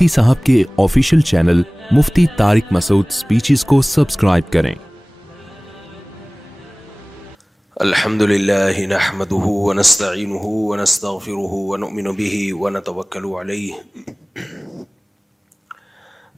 Mufti صاحب کے official channel Mufti Tariq Masood speeches کو سبسکرائب کریں الحمد لله نحمده ونستعينه ونستغفره ونؤمن به ونتوكل عليه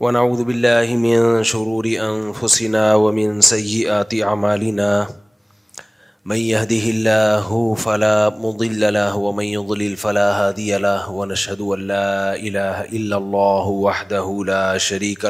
ونعوذ بالله من شرور أنفسنا ومن سيئات أعمالنا من من يهده الله الله الله فلا فلا مضل له له له ومن يضلل هادي ونشهد ونشهد أن أن لا لا إله إلا وحده شريك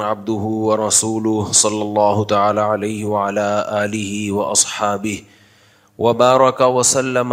عبده ورسوله صلى تعالى عليه وعلى آله وأصحابه وبارك وسلم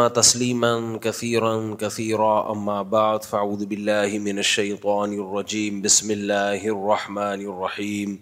أما بعد فاعوذ بالله الشيطان الرجيم بسم الله الرحمن الرحيم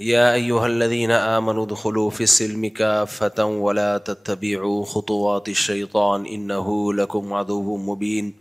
يا أيها الذين آمنوا دخلوا في السلم كافة ولا تتبعوا خطوات الشيطان إنه لكم عدو مبين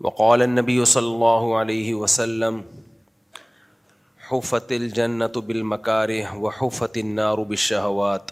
وقال النبي صلى الله عليه وسلم حفت الجنة بالمكاره وحفت النار بالشهوات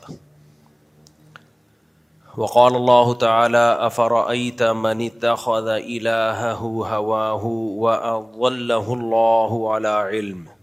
وقال الله تعالى أفرأيت من اتخذ إلهه هواه وأضله الله على علمه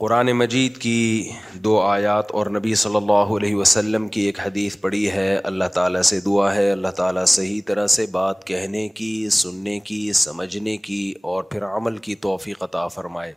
قرآن مجید کی دو آیات اور نبی صلی اللہ علیہ وسلم کی ایک حدیث پڑھی ہے اللہ تعالیٰ سے دعا ہے اللہ تعالیٰ صحیح طرح سے بات کہنے کی سننے کی سمجھنے کی اور پھر عمل کی توفیق عطا فرمائے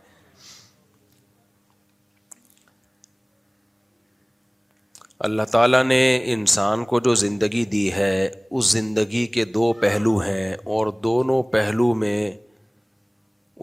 اللہ تعالیٰ نے انسان کو جو زندگی دی ہے اس زندگی کے دو پہلو ہیں اور دونوں پہلو میں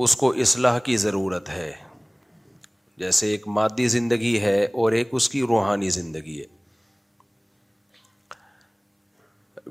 اس کو اصلاح کی ضرورت ہے جیسے ایک مادی زندگی ہے اور ایک اس کی روحانی زندگی ہے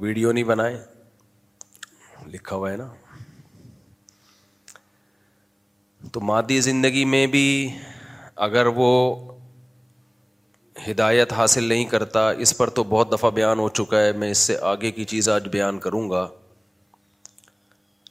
ویڈیو نہیں بنائے لکھا ہوا ہے نا تو مادی زندگی میں بھی اگر وہ ہدایت حاصل نہیں کرتا اس پر تو بہت دفعہ بیان ہو چکا ہے میں اس سے آگے کی چیز آج بیان کروں گا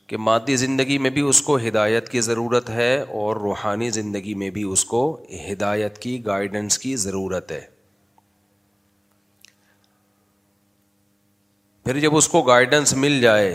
کہ مادی زندگی میں بھی اس کو ہدایت کی ضرورت ہے اور روحانی زندگی میں بھی اس کو ہدایت کی گائیڈنس کی ضرورت ہے پھر جب اس کو گائیڈنس مل جائے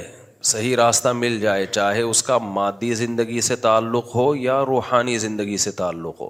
صحیح راستہ مل جائے چاہے اس کا مادی زندگی سے تعلق ہو یا روحانی زندگی سے تعلق ہو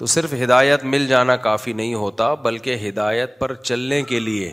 تو صرف ہدایت مل جانا کافی نہیں ہوتا بلکہ ہدایت پر چلنے کے لیے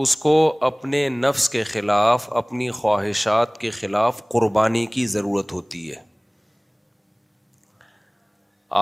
اس کو اپنے نفس کے خلاف اپنی خواہشات کے خلاف قربانی کی ضرورت ہوتی ہے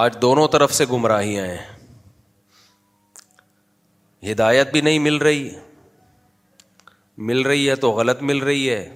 آج دونوں طرف سے گمراہیاں ہیں ہدایت بھی نہیں مل رہی مل رہی ہے تو غلط مل رہی ہے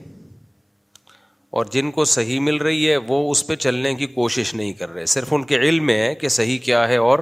اور جن کو صحیح مل رہی ہے وہ اس پہ چلنے کی کوشش نہیں کر رہے صرف ان کے علم میں ہے کہ صحیح کیا ہے اور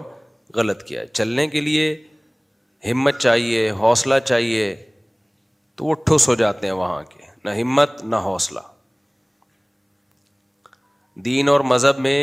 غلط کیا ہے چلنے کے لیے ہمت چاہیے حوصلہ چاہیے تو وہ ٹھس ہو جاتے ہیں وہاں کے نہ ہمت نہ حوصلہ دین اور مذہب میں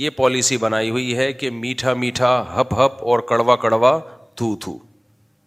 یہ پالیسی بنائی ہوئی ہے کہ میٹھا میٹھا ہپ ہپ اور کڑوا کڑوا تھو تھو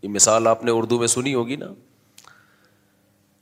یہ مثال آپ نے اردو میں سنی ہوگی نا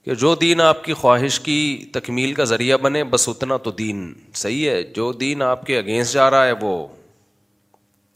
کہ جو دین آپ کی خواہش کی تکمیل کا ذریعہ بنے بس اتنا تو دین صحیح ہے جو دین آپ کے اگینسٹ جا رہا ہے وہ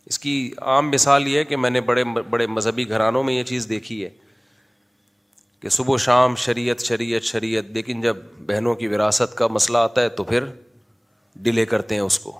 اس کی عام مثال یہ ہے کہ میں نے بڑے بڑے مذہبی گھرانوں میں یہ چیز دیکھی ہے کہ صبح و شام شریعت شریعت شریعت لیکن جب بہنوں کی وراثت کا مسئلہ آتا ہے تو پھر ڈیلے کرتے ہیں اس کو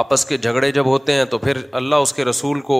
آپس کے جھگڑے جب ہوتے ہیں تو پھر اللہ اس کے رسول کو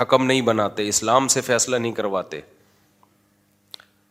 حکم نہیں بناتے اسلام سے فیصلہ نہیں کرواتے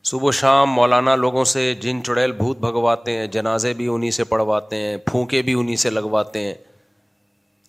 صبح و شام مولانا لوگوں سے جن چڑیل بھوت بھگواتے ہیں جنازے بھی انہیں سے پڑھواتے ہیں پھونکے بھی انہیں سے لگواتے ہیں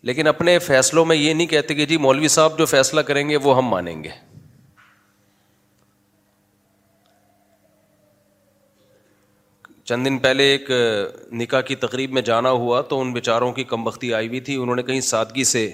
لیکن اپنے فیصلوں میں یہ نہیں کہتے کہ جی مولوی صاحب جو فیصلہ کریں گے وہ ہم مانیں گے چند دن پہلے ایک نکاح کی تقریب میں جانا ہوا تو ان بیچاروں کی کم بختی آئی ہوئی تھی انہوں نے کہیں سادگی سے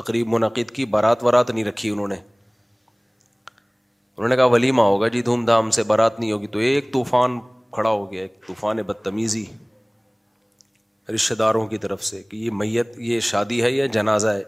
تقریب منعقد کی بارات وارات نہیں رکھی انہوں نے انہوں نے کہا ولیمہ ہوگا جی دھوم دھام سے بارات نہیں ہوگی تو ایک طوفان کھڑا ہو گیا ایک طوفان بدتمیزی رشتے داروں کی طرف سے کہ یہ میت یہ شادی ہے یا جنازہ ہے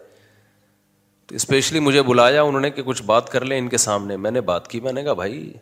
تو اسپیشلی مجھے بلایا انہوں نے کہ کچھ بات کر لیں ان کے سامنے میں نے بات کی میں نے کہا بھائی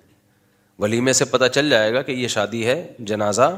ولیمے سے پتہ چل جائے گا کہ یہ شادی ہے جنازہ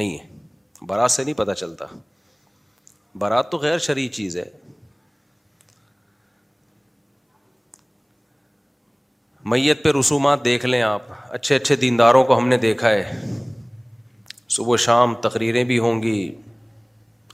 نہیں ہے بارات سے نہیں پتہ چلتا بارات تو غیر شرعی چیز ہے میت پہ رسومات دیکھ لیں آپ اچھے اچھے دینداروں کو ہم نے دیکھا ہے صبح شام تقریریں بھی ہوں گی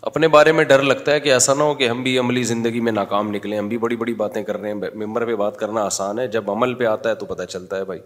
اپنے بارے میں ڈر لگتا ہے کہ ایسا نہ ہو کہ ہم بھی عملی زندگی میں ناکام نکلیں ہم بھی بڑی بڑی باتیں کر رہے ہیں ممبر پہ بات کرنا آسان ہے جب عمل پہ آتا ہے تو پتہ چلتا ہے بھائی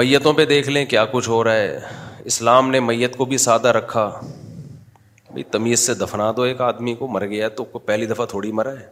میتوں پہ دیکھ لیں کیا کچھ ہو رہا ہے اسلام نے میت کو بھی سادہ رکھا بھائی تمیز سے دفنا دو ایک آدمی کو مر گیا تو پہلی دفعہ تھوڑی مرا ہے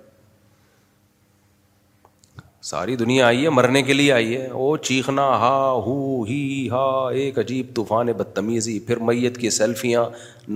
ساری دنیا آئی ہے مرنے کے لیے آئی ہے او چیخنا ہا ہو ہی ہا ایک عجیب طوفان بدتمیزی پھر میت کی سیلفیاں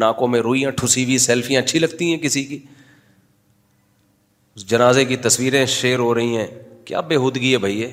ناکوں میں روئیاں ٹھسی ہوئی سیلفیاں اچھی لگتی ہیں کسی کی جنازے کی تصویریں شیئر ہو رہی ہیں کیا بےحودگی ہے بھائی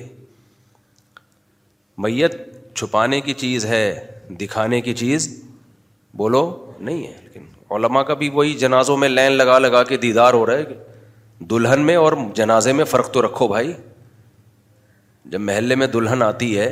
میت چھپانے کی چیز ہے دکھانے کی چیز بولو نہیں ہے لیکن علما کا بھی وہی جنازوں میں لائن لگا لگا کے دیدار ہو رہا ہے دلہن میں اور جنازے میں فرق تو رکھو بھائی جب محلے میں دلہن آتی ہے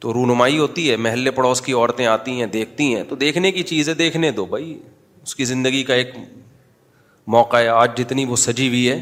تو رونمائی ہوتی ہے محلے پڑوس کی عورتیں آتی ہیں دیکھتی ہیں تو دیکھنے کی چیز ہے دیکھنے دو بھائی اس کی زندگی کا ایک موقع ہے آج جتنی وہ سجی ہوئی ہے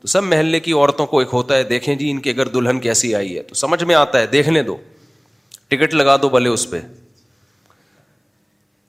تو سب محلے کی عورتوں کو ایک ہوتا ہے دیکھیں جی ان کی اگر دلہن کیسی آئی ہے تو سمجھ میں آتا ہے دیکھنے دو ٹکٹ لگا دو بھلے اس پہ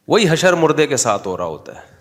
وہی حشر مردے کے ساتھ ہو رہا ہوتا ہے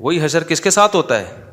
وہی حشر کس کے ساتھ ہوتا ہے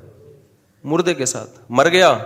مردے کے ساتھ مر گیا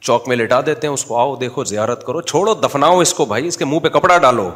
چوک میں لٹا دیتے ہیں اس کو آؤ دیکھو زیارت کرو چھوڑو دفناؤ اس کو بھائی اس کے منہ پہ کپڑا ڈالو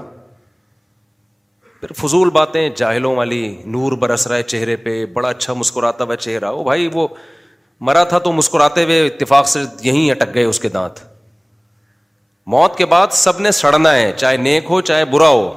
پھر فضول باتیں جاہلوں والی نور برس رہا ہے چہرے پہ بڑا اچھا مسکراتا ہوا چہرہ وہ بھائی وہ مرا تھا تو مسکراتے ہوئے اتفاق سے یہیں اٹک گئے اس کے دانت موت کے بعد سب نے سڑنا ہے چاہے نیک ہو چاہے برا ہو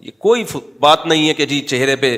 یہ کوئی بات نہیں ہے کہ جی چہرے پہ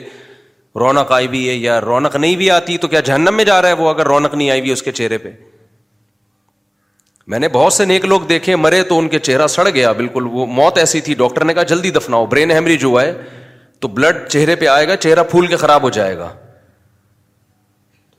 رونق آئی ہوئی ہے یا رونق نہیں بھی آتی تو کیا جہنم میں جا رہا ہے وہ اگر رونق نہیں آئی ہوئی اس کے چہرے پہ میں نے بہت سے نیک لوگ دیکھے مرے تو ان کے چہرہ سڑ گیا بالکل وہ موت ایسی تھی ڈاکٹر نے کہا جلدی دفنا ہو برین ہیمریج ہوا ہے تو بلڈ چہرے پہ آئے گا چہرہ پھول کے خراب ہو جائے گا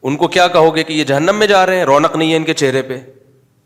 ان کو کیا کہو گے کہ یہ جہنم میں جا رہے ہیں رونق نہیں ہے ان کے چہرے پہ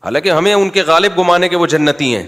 حالانکہ ہمیں ان کے غالب گمانے کے وہ جنتی ہیں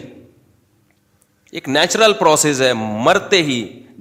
ایک نیچرل پروسیس ہے مرتے ہی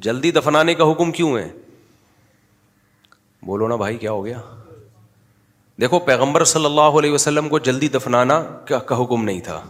جلدی دفنانے کا حکم کیوں ہے بولو نا بھائی کیا ہو گیا دیکھو پیغمبر صلی اللہ علیہ وسلم کو جلدی دفنانا کا حکم نہیں تھا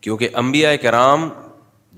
کیونکہ انبیاء کرام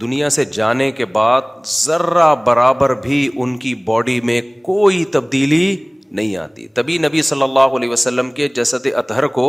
دنیا سے جانے کے بعد ذرہ برابر بھی ان کی باڈی میں کوئی تبدیلی نہیں آتی تبھی نبی صلی اللہ علیہ وسلم کے جسد اطہر کو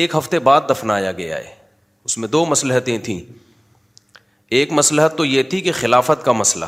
ایک ہفتے بعد دفنایا گیا ہے اس میں دو مسلحتیں تھیں ایک مسلحت تو یہ تھی کہ خلافت کا مسئلہ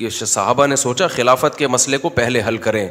یہ صحابہ نے سوچا خلافت کے مسئلے کو پہلے حل کریں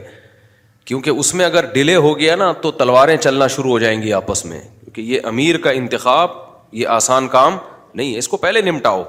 کیونکہ اس میں اگر ڈیلے ہو گیا نا تو تلواریں چلنا شروع ہو جائیں گی آپس میں کیونکہ یہ امیر کا انتخاب یہ آسان کام نہیں ہے اس کو پہلے نمٹاؤ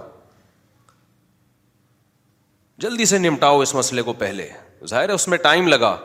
جلدی سے نمٹاؤ اس مسئلے کو پہلے ظاہر ہے اس میں ٹائم لگا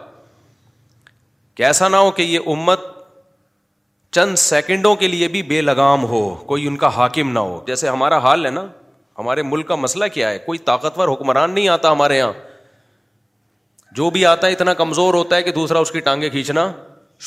کہ ایسا نہ ہو کہ یہ امت چند سیکنڈوں کے لیے بھی بے لگام ہو کوئی ان کا حاکم نہ ہو جیسے ہمارا حال ہے نا ہمارے ملک کا مسئلہ کیا ہے کوئی طاقتور حکمران نہیں آتا ہمارے یہاں جو بھی آتا ہے اتنا کمزور ہوتا ہے کہ دوسرا اس کی ٹانگیں کھینچنا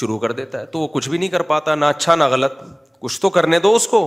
شروع کر دیتا ہے تو وہ کچھ بھی نہیں کر پاتا نہ اچھا نہ غلط کچھ تو کرنے دو اس کو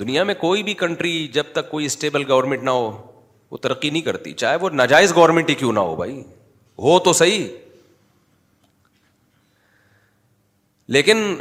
دنیا میں کوئی بھی کنٹری جب تک کوئی اسٹیبل گورنمنٹ نہ ہو وہ ترقی نہیں کرتی چاہے وہ ناجائز گورنمنٹ ہی کیوں نہ ہو بھائی ہو تو صحیح لیکن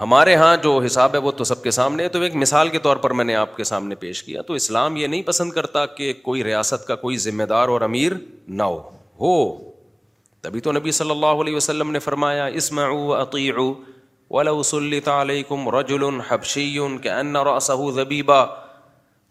ہمارے ہاں جو حساب ہے وہ تو سب کے سامنے ہے تو ایک مثال کے طور پر میں نے آپ کے سامنے پیش کیا تو اسلام یہ نہیں پسند کرتا کہ کوئی ریاست کا کوئی ذمہ دار اور امیر نہ ہو ہو تبھی تو نبی صلی اللہ علیہ وسلم نے فرمایا اسم اطیعوا عقی سلط وسلی رجل حبشی کے انصو ذبیبا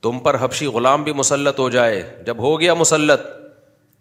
تم پر حبشی غلام بھی مسلط ہو جائے جب ہو گیا مسلط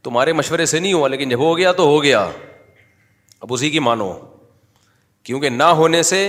تمہارے مشورے سے نہیں ہوا لیکن جب ہو گیا تو ہو گیا اب اسی کی مانو کیونکہ نہ ہونے سے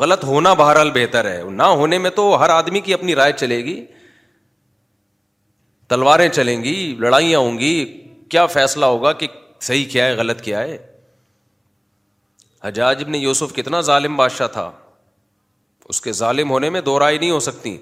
غلط ہونا بہرحال بہتر ہے نہ ہونے میں تو ہر آدمی کی اپنی رائے چلے گی تلواریں چلیں گی لڑائیاں ہوں گی کیا فیصلہ ہوگا کہ صحیح کیا ہے غلط کیا ہے حجاج نے یوسف کتنا ظالم بادشاہ تھا اس کے ظالم ہونے میں دو رائے نہیں ہو سکتی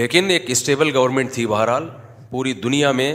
لیکن ایک اسٹیبل گورنمنٹ تھی بہرحال پوری دنیا میں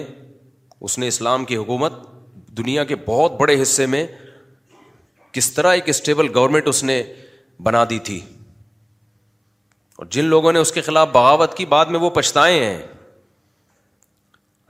اس نے اسلام کی حکومت دنیا کے بہت بڑے حصے میں کس طرح ایک اسٹیبل گورنمنٹ اس نے بنا دی تھی اور جن لوگوں نے اس کے خلاف بغاوت کی بعد میں وہ پچھتائے ہیں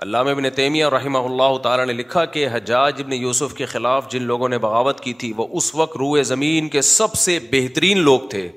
علامہ ابن تیمیہ رحمہ اللہ تعالیٰ نے لکھا کہ حجاج ابن یوسف کے خلاف جن لوگوں نے بغاوت کی تھی وہ اس وقت روئے زمین کے سب سے بہترین لوگ تھے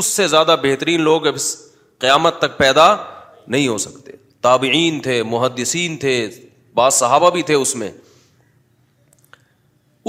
اس سے زیادہ بہترین لوگ اب قیامت تک پیدا نہیں ہو سکتے تابعین تھے محدثین تھے بعض صحابہ بھی تھے اس میں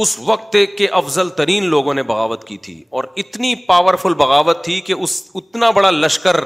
اس وقت کے افضل ترین لوگوں نے بغاوت کی تھی اور اتنی پاورفل بغاوت تھی کہ اس اتنا بڑا لشکر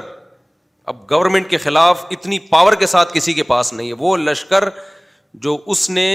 اب گورنمنٹ کے خلاف اتنی پاور کے ساتھ کسی کے پاس نہیں ہے وہ لشکر جو اس نے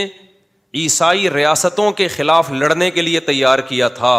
عیسائی ریاستوں کے خلاف لڑنے کے لیے تیار کیا تھا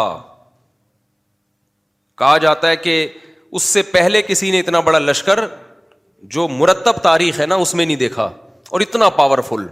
کہا جاتا ہے کہ اس سے پہلے کسی نے اتنا بڑا لشکر جو مرتب تاریخ ہے نا اس میں نہیں دیکھا اور اتنا پاورفل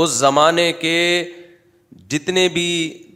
اس زمانے کے جتنے بھی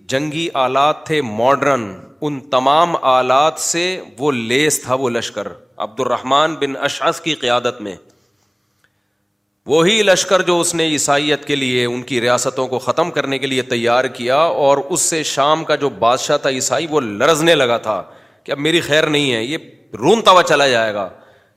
جنگی آلات تھے ماڈرن ان تمام آلات سے وہ لیس تھا وہ لشکر عبد عبدالرحمان بن اشعث کی قیادت میں وہی لشکر جو اس نے عیسائیت کے لیے ان کی ریاستوں کو ختم کرنے کے لیے تیار کیا اور اس سے شام کا جو بادشاہ تھا عیسائی وہ لرزنے لگا تھا کہ اب میری خیر نہیں ہے یہ رون توا چلا جائے گا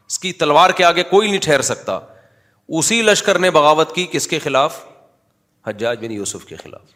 اس کی تلوار کے آگے کوئی نہیں ٹھہر سکتا اسی لشکر نے بغاوت کی کس کے خلاف حجاج بن یوسف کے خلاف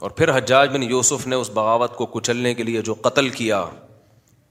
اور پھر حجاج بن یوسف نے اس بغاوت کو کچلنے کے لیے جو قتل کیا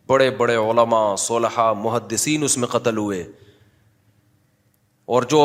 بڑے بڑے علماء صلحہ محدثین اس میں قتل ہوئے اور جو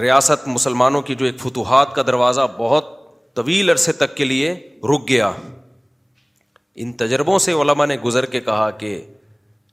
ریاست مسلمانوں کی جو ایک فتوحات کا دروازہ بہت طویل عرصے تک کے لیے رک گیا ان تجربوں سے علماء نے گزر کے کہا کہ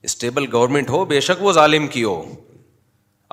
اسٹیبل گورنمنٹ ہو بے شک وہ ظالم کی ہو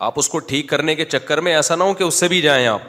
آپ اس کو ٹھیک کرنے کے چکر میں ایسا نہ ہو کہ اس سے بھی جائیں آپ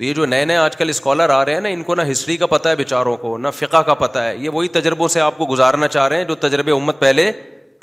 تو یہ جو نئے نئے آج کل اسکالر آ رہے ہیں نا ان کو نہ ہسٹری کا پتہ ہے بیچاروں کو نہ فقہ کا پتہ ہے یہ وہی تجربوں سے آپ کو گزارنا چاہ رہے ہیں جو تجربے امت پہلے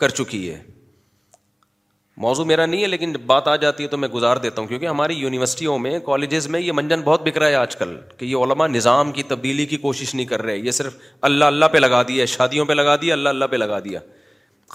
کر چکی ہے موضوع میرا نہیں ہے لیکن جب بات آ جاتی ہے تو میں گزار دیتا ہوں کیونکہ ہماری یونیورسٹیوں میں کالجز میں یہ منجن بہت بکھ رہا ہے آج کل کہ یہ علماء نظام کی تبدیلی کی کوشش نہیں کر رہے یہ صرف اللہ اللہ پہ لگا دیا شادیوں پہ لگا دیا اللہ اللہ پہ لگا دیا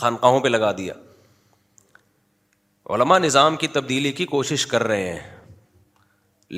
خانقاہوں پہ لگا دیا علماء نظام کی تبدیلی کی کوشش کر رہے ہیں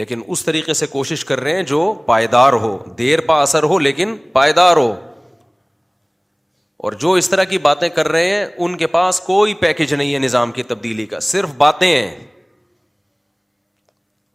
لیکن اس طریقے سے کوشش کر رہے ہیں جو پائیدار ہو دیر پا اثر ہو لیکن پائیدار ہو اور جو اس طرح کی باتیں کر رہے ہیں ان کے پاس کوئی پیکج نہیں ہے نظام کی تبدیلی کا صرف باتیں ہیں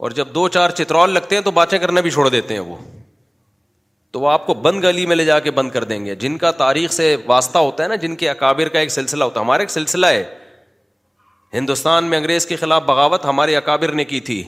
اور جب دو چار چترول لگتے ہیں تو باتیں کرنا بھی چھوڑ دیتے ہیں وہ تو وہ آپ کو بند گلی میں لے جا کے بند کر دیں گے جن کا تاریخ سے واسطہ ہوتا ہے نا جن کے اکابر کا ایک سلسلہ ہوتا ہے ہمارا ایک سلسلہ ہے ہندوستان میں انگریز کے خلاف بغاوت ہمارے اکابر نے کی تھی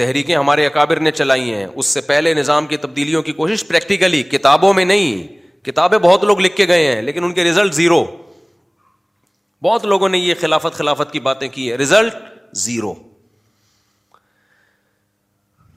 تحریکیں ہمارے اکابر نے چلائی ہیں اس سے پہلے نظام کی تبدیلیوں کی کوشش پریکٹیکلی کتابوں میں نہیں کتابیں بہت لوگ لکھ کے گئے ہیں لیکن ان کے ریزلٹ زیرو بہت لوگوں نے یہ خلافت خلافت کی باتیں کی ریزلٹ زیرو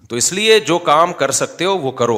تو اس لیے جو کام کر سکتے ہو وہ کرو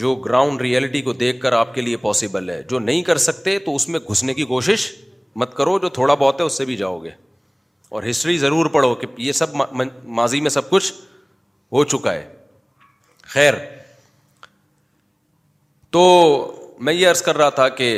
جو گراؤنڈ ریئلٹی کو دیکھ کر آپ کے لیے پاسبل ہے جو نہیں کر سکتے تو اس میں گھسنے کی کوشش مت کرو جو تھوڑا بہت ہے اس سے بھی جاؤ گے اور ہسٹری ضرور پڑھو کہ یہ سب ماضی میں سب کچھ ہو چکا ہے خیر تو میں یہ عرض کر رہا تھا کہ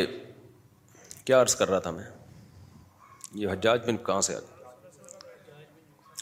کیا عرض کر رہا تھا میں یہ حجاج بن کہاں سے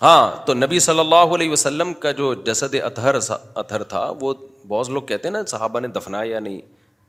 ہاں تو نبی صلی اللہ علیہ وسلم کا جو جسد اطہر اطہر تھا وہ بہت لوگ کہتے ہیں نا صحابہ نے دفنایا یا نہیں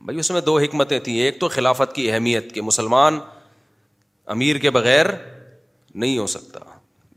بھائی اس میں دو حکمتیں تھیں ایک تو خلافت کی اہمیت کہ مسلمان امیر کے بغیر نہیں ہو سکتا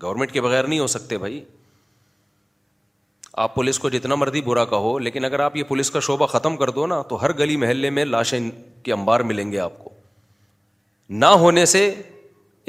گورنمنٹ کے بغیر نہیں ہو سکتے بھائی آپ پولیس کو جتنا مرضی برا کہو لیکن اگر آپ یہ پولیس کا شعبہ ختم کر دو نا تو ہر گلی محلے میں لاشیں کے انبار ملیں گے آپ کو نہ ہونے سے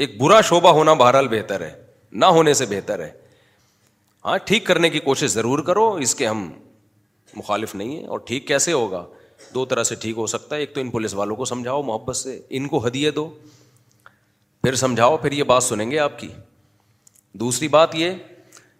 ایک برا شعبہ ہونا بہرحال بہتر ہے نہ ہونے سے بہتر ہے ہاں ٹھیک کرنے کی کوشش ضرور کرو اس کے ہم مخالف نہیں ہیں اور ٹھیک کیسے ہوگا دو طرح سے ٹھیک ہو سکتا ہے ایک تو ان پولیس والوں کو سمجھاؤ محبت سے ان کو ہدیے دو پھر سمجھاؤ پھر یہ بات سنیں گے آپ کی دوسری بات یہ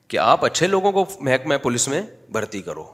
کہ آپ اچھے لوگوں کو محکمہ پولیس میں بھرتی کرو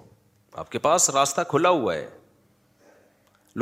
آپ کے پاس راستہ کھلا ہوا ہے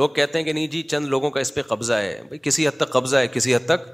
لوگ کہتے ہیں کہ نہیں جی چند لوگوں کا اس پہ قبضہ ہے بھائی کسی حد تک قبضہ ہے کسی حد تک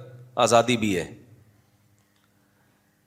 آزادی بھی ہے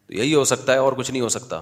تو یہی ہو سکتا ہے اور کچھ نہیں ہو سکتا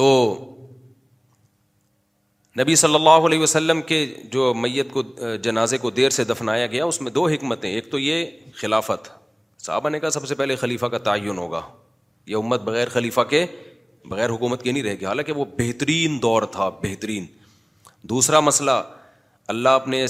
تو نبی صلی اللہ علیہ وسلم کے جو میت کو جنازے کو دیر سے دفنایا گیا اس میں دو حکمتیں ایک تو یہ خلافت صحابہ نے کہا سب سے پہلے خلیفہ کا تعین ہوگا یہ امت بغیر خلیفہ کے بغیر حکومت کے نہیں رہے گی حالانکہ وہ بہترین دور تھا بہترین دوسرا مسئلہ اللہ اپنے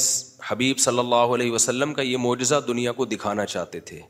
حبیب صلی اللہ علیہ وسلم کا یہ معجزہ دنیا کو دکھانا چاہتے تھے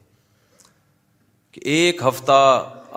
کہ ایک ہفتہ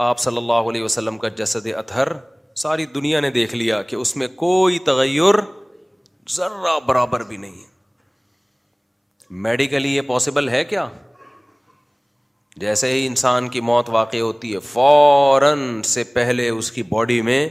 آپ صلی اللہ علیہ وسلم کا جسد اطہر ساری دنیا نے دیکھ لیا کہ اس میں کوئی تغیر ذرہ برابر بھی نہیں ہے میڈیکلی یہ پاسبل ہے کیا جیسے ہی انسان کی موت واقع ہوتی ہے فوراً سے پہلے اس کی باڈی میں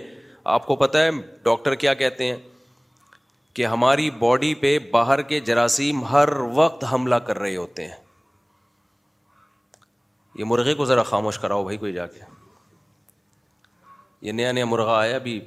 آپ کو پتا ہے ڈاکٹر کیا کہتے ہیں کہ ہماری باڈی پہ باہر کے جراثیم ہر وقت حملہ کر رہے ہوتے ہیں یہ مرغے کو ذرا خاموش کراؤ بھائی کوئی جا کے یہ نیا نیا مرغا آیا بھی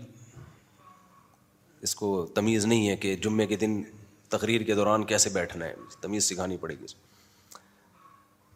اس کو تمیز نہیں ہے کہ جمعے کے دن تقریر کے دوران کیسے بیٹھنا ہے تمیز سکھانی پڑے گی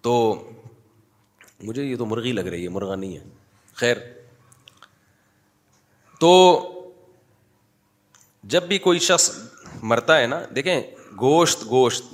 تو مجھے یہ تو مرغی لگ رہی ہے مرغا نہیں ہے خیر تو جب بھی کوئی شخص مرتا ہے نا دیکھیں گوشت گوشت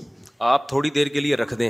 آپ تھوڑی دیر کے لیے رکھ دیں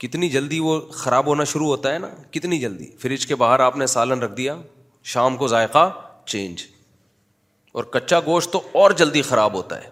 کتنی جلدی وہ خراب ہونا شروع ہوتا ہے نا کتنی جلدی فریج کے باہر آپ نے سالن رکھ دیا شام کو ذائقہ چینج اور کچا گوشت تو اور جلدی خراب ہوتا ہے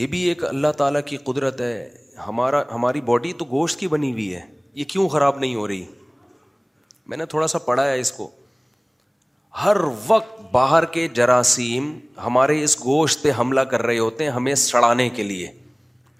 یہ بھی ایک اللہ تعالیٰ کی قدرت ہے ہمارا ہماری باڈی تو گوشت کی بنی ہوئی ہے یہ کیوں خراب نہیں ہو رہی میں نے تھوڑا سا پڑھا ہے اس کو ہر وقت باہر کے جراثیم ہمارے اس گوشت پہ حملہ کر رہے ہوتے ہیں ہمیں سڑانے کے لیے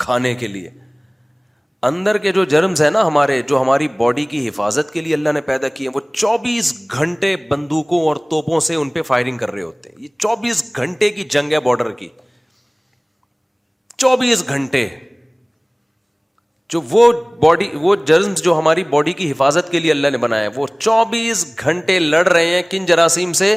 کھانے کے لیے اندر کے جو جرمز ہیں نا ہمارے جو ہماری باڈی کی حفاظت کے لیے اللہ نے پیدا کیے وہ چوبیس گھنٹے بندوقوں اور توپوں سے ان پہ فائرنگ کر رہے ہوتے ہیں یہ چوبیس گھنٹے کی جنگ ہے بارڈر کی چوبیس گھنٹے جو وہ باڈی وہ جرم جو ہماری باڈی کی حفاظت کے لیے اللہ نے بنایا وہ چوبیس گھنٹے لڑ رہے ہیں کن جراثیم سے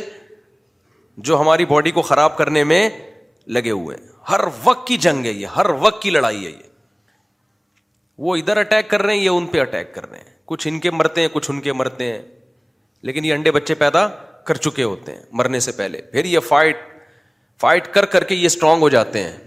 جو ہماری باڈی کو خراب کرنے میں لگے ہوئے ہیں ہر وقت کی جنگ ہے یہ ہر وقت کی لڑائی ہے یہ وہ ادھر اٹیک کر رہے ہیں یا ان پہ اٹیک کر رہے ہیں کچھ ان کے مرتے ہیں کچھ ان کے مرتے ہیں لیکن یہ انڈے بچے پیدا کر چکے ہوتے ہیں مرنے سے پہلے پھر یہ فائٹ فائٹ کر کر کے یہ اسٹرانگ ہو جاتے ہیں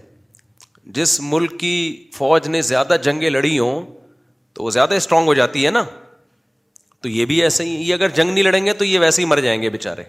جس ملک کی فوج نے زیادہ جنگیں لڑی ہوں تو وہ زیادہ اسٹرانگ ہو جاتی ہے نا تو یہ بھی ایسے ہی یہ اگر جنگ نہیں لڑیں گے تو یہ ویسے ہی مر جائیں گے بےچارے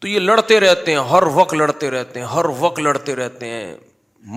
تو یہ لڑتے رہتے ہیں ہر وقت لڑتے رہتے ہیں ہر وقت لڑتے رہتے ہیں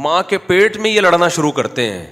ماں کے پیٹ میں یہ لڑنا شروع کرتے ہیں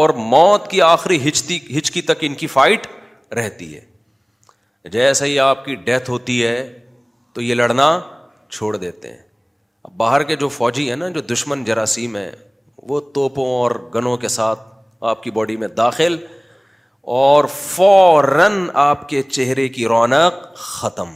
اور موت کی آخری ہچتی ہچکی تک ان کی فائٹ رہتی ہے جیسے ہی آپ کی ڈیتھ ہوتی ہے تو یہ لڑنا چھوڑ دیتے ہیں اب باہر کے جو فوجی ہیں نا جو دشمن جراثیم ہیں وہ توپوں اور گنوں کے ساتھ آپ کی باڈی میں داخل اور فوراً آپ کے چہرے کی رونق ختم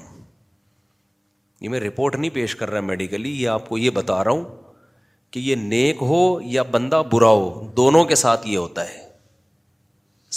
یہ میں رپورٹ نہیں پیش کر رہا میڈیکلی یہ آپ کو یہ بتا رہا ہوں کہ یہ نیک ہو یا بندہ برا ہو دونوں کے ساتھ یہ ہوتا ہے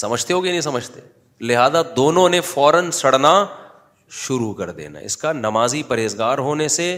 سمجھتے ہو گیا نہیں سمجھتے لہذا دونوں نے فوراً سڑنا شروع کر دینا اس کا نمازی پرہیزگار ہونے سے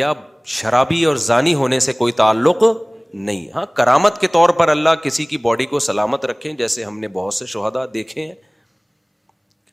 یا شرابی اور ضانی ہونے سے کوئی تعلق نہیں ہاں کرامت کے طور پر اللہ کسی کی باڈی کو سلامت رکھیں جیسے ہم نے بہت سے شہدا دیکھے ہیں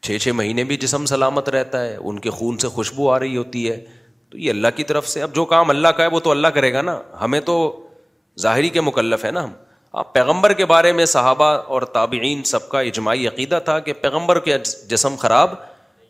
چھ چھ مہینے بھی جسم سلامت رہتا ہے ان کے خون سے خوشبو آ رہی ہوتی ہے تو یہ اللہ کی طرف سے اب جو کام اللہ کا ہے وہ تو اللہ کرے گا نا ہمیں تو ظاہری کے مکلف ہے نا ہم آپ پیغمبر کے بارے میں صحابہ اور تابعین سب کا اجماعی عقیدہ تھا کہ پیغمبر کے جسم خراب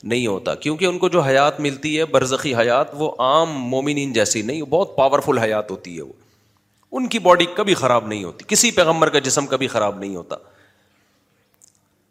نہیں ہوتا کیونکہ ان کو جو حیات ملتی ہے برزخی حیات وہ عام مومنین جیسی نہیں بہت پاورفل حیات ہوتی ہے وہ ان کی باڈی کبھی خراب نہیں ہوتی کسی پیغمبر کا جسم کبھی خراب نہیں ہوتا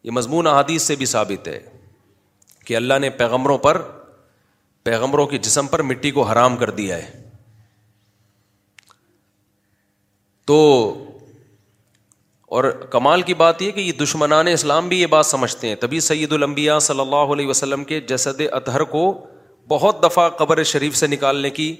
یہ مضمون احادیث سے بھی ثابت ہے کہ اللہ نے پیغمبروں پر پیغمبروں کے جسم پر مٹی کو حرام کر دیا ہے تو اور کمال کی بات یہ کہ یہ دشمنان اسلام بھی یہ بات سمجھتے ہیں تبھی سید الانبیاء صلی اللہ علیہ وسلم کے جسد اطہر کو بہت دفعہ قبر شریف سے نکالنے کی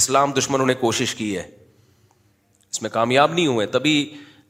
اسلام دشمنوں نے کوشش کی ہے اس میں کامیاب نہیں ہوئے تبھی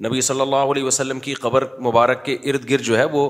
نبی صلی اللہ علیہ وسلم کی قبر مبارک کے ارد گرد جو ہے وہ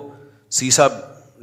سیسا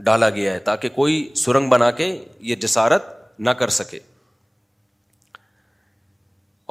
ڈالا گیا ہے تاکہ کوئی سرنگ بنا کے یہ جسارت نہ کر سکے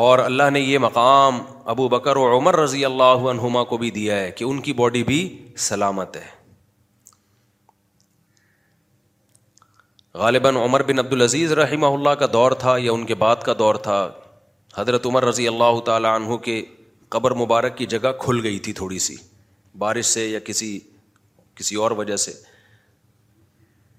اور اللہ نے یہ مقام ابو بکر اور عمر رضی اللہ عنہما کو بھی دیا ہے کہ ان کی باڈی بھی سلامت ہے غالباً عمر بن عبد العزیز رحمہ اللہ کا دور تھا یا ان کے بعد کا دور تھا حضرت عمر رضی اللہ تعالی عنہ کے قبر مبارک کی جگہ کھل گئی تھی تھوڑی سی بارش سے یا کسی کسی اور وجہ سے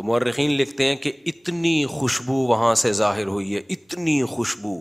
تو مورخین لکھتے ہیں کہ اتنی خوشبو وہاں سے ظاہر ہوئی ہے اتنی خوشبو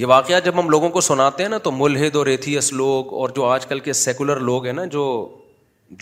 یہ واقعہ جب ہم لوگوں کو سناتے ہیں نا تو ملحد اور ایتھیس لوگ اور جو آج کل کے سیکولر لوگ ہیں نا جو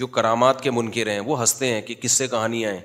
جو کرامات کے منکر ہیں وہ ہنستے ہیں کہ کس سے کہانیاں ہیں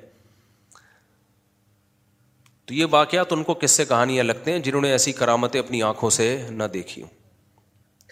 تو یہ واقعات ان کو کس سے کہانیاں لگتے ہیں جنہوں نے ایسی کرامتیں اپنی آنکھوں سے نہ دیکھی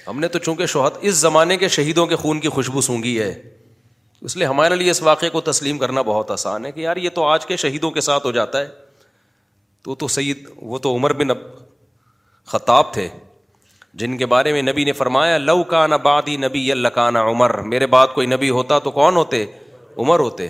ہم نے تو چونکہ شہد اس زمانے کے شہیدوں کے خون کی خوشبو سونگی ہے اس لیے ہمارے لیے اس واقعے کو تسلیم کرنا بہت آسان ہے کہ یار یہ تو آج کے شہیدوں کے ساتھ ہو جاتا ہے تو تو سعید وہ تو عمر بن خطاب تھے جن کے بارے میں نبی نے فرمایا لو کا بادی نبی اللہ کا نہ عمر میرے بات کوئی نبی ہوتا تو کون ہوتے عمر ہوتے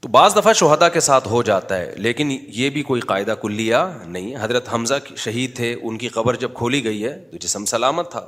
تو بعض دفعہ شہدا کے ساتھ ہو جاتا ہے لیکن یہ بھی کوئی قاعدہ کلیہ نہیں حضرت حمزہ شہید تھے ان کی قبر جب کھولی گئی ہے تو جسم سلامت تھا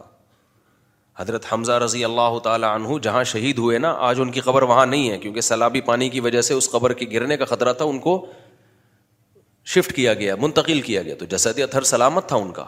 حضرت حمزہ رضی اللہ تعالیٰ عنہ جہاں شہید ہوئے نا آج ان کی قبر وہاں نہیں ہے کیونکہ سلابی پانی کی وجہ سے اس قبر کے گرنے کا خطرہ تھا ان کو شفٹ کیا گیا منتقل کیا گیا تو جسد اتھر سلامت تھا ان کا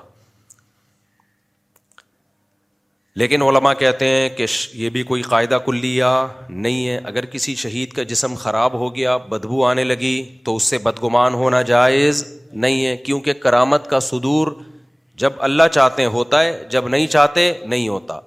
لیکن علماء کہتے ہیں کہ یہ بھی کوئی قاعدہ کل لیا نہیں ہے اگر کسی شہید کا جسم خراب ہو گیا بدبو آنے لگی تو اس سے بدگمان ہونا جائز نہیں ہے کیونکہ کرامت کا صدور جب اللہ چاہتے ہوتا ہے جب نہیں چاہتے نہیں ہوتا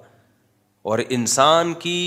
اور انسان کی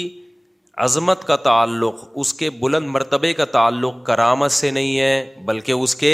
عظمت کا تعلق اس کے بلند مرتبے کا تعلق کرامت سے نہیں ہے بلکہ اس کے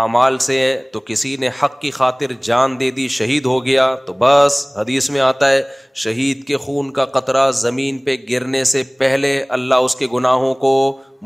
اعمال سے ہے تو کسی نے حق کی خاطر جان دے دی شہید ہو گیا تو بس حدیث میں آتا ہے شہید کے خون کا قطرہ زمین پہ گرنے سے پہلے اللہ اس کے گناہوں کو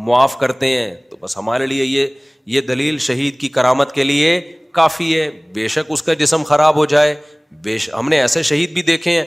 معاف کرتے ہیں تو بس ہمارے لیے یہ یہ دلیل شہید کی کرامت کے لیے کافی ہے بے شک اس کا جسم خراب ہو جائے بے ہم نے ایسے شہید بھی دیکھے ہیں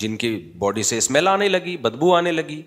جن کی باڈی سے اسمیل آنے لگی بدبو آنے لگی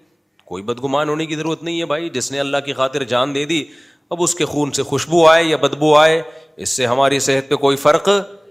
کوئی بدگمان ہونے کی ضرورت نہیں ہے بھائی جس نے اللہ کی خاطر جان دے دی اب اس کے خون سے خوشبو آئے یا بدبو آئے اس سے ہماری صحت پہ کوئی فرق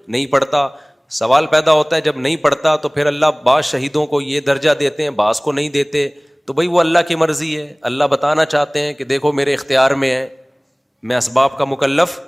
نہیں پڑتا سوال پیدا ہوتا ہے جب نہیں پڑتا تو پھر اللہ بعض شہیدوں کو یہ درجہ دیتے ہیں بعض کو نہیں دیتے تو بھائی وہ اللہ کی مرضی ہے اللہ بتانا چاہتے ہیں کہ دیکھو میرے اختیار میں ہے میں اسباب کا مکلف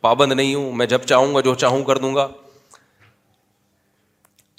پابند نہیں ہوں میں جب چاہوں گا جو چاہوں کر دوں گا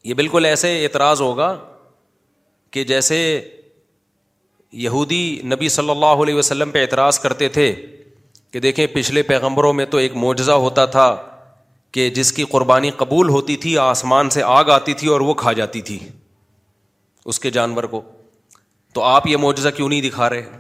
یہ بالکل ایسے اعتراض ہوگا کہ جیسے یہودی نبی صلی اللہ علیہ وسلم پہ اعتراض کرتے تھے کہ دیکھیں پچھلے پیغمبروں میں تو ایک معجزہ ہوتا تھا کہ جس کی قربانی قبول ہوتی تھی آسمان سے آگ آتی تھی اور وہ کھا جاتی تھی اس کے جانور کو تو آپ یہ معجزہ کیوں نہیں دکھا رہے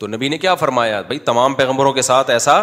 تو نبی نے کیا فرمایا بھائی تمام پیغمبروں کے ساتھ ایسا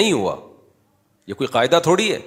نہیں ہوا یہ کوئی قاعدہ تھوڑی ہے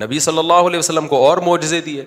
نبی صلی اللہ علیہ وسلم کو اور معجزے دیے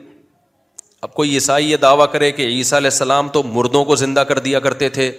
اب کوئی عیسائی یہ دعویٰ کرے کہ عیسیٰ علیہ السلام تو مردوں کو زندہ کر دیا کرتے تھے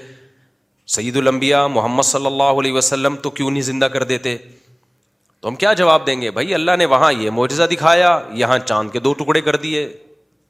سعید المبیا محمد صلی اللہ علیہ وسلم تو کیوں نہیں زندہ کر دیتے تو ہم کیا جواب دیں گے بھائی اللہ نے وہاں یہ معجزہ دکھایا یہاں چاند کے دو ٹکڑے کر دیے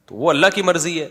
تو وہ اللہ کی مرضی ہے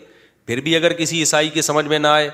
پھر بھی اگر کسی عیسائی کی سمجھ میں نہ آئے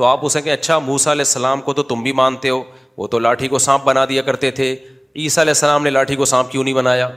تو آپ اسے کہ اچھا موسا علیہ السلام کو تو تم بھی مانتے ہو وہ تو لاٹھی کو سانپ بنا دیا کرتے تھے عیسیٰ علیہ السلام نے لاٹھی کو سانپ کیوں نہیں بنایا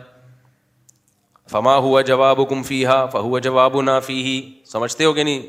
فما ہوا جواب کم فی ہا ہوا جواب نا فی ہی سمجھتے ہو گے نہیں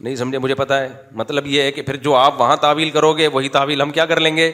نہیں سمجھے مجھے پتا ہے مطلب یہ ہے کہ پھر جو آپ وہاں تعویل کرو گے وہی تعویل ہم کیا کر لیں گے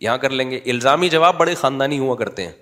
یہاں کر لیں گے الزامی جواب بڑے خاندانی ہوا کرتے ہیں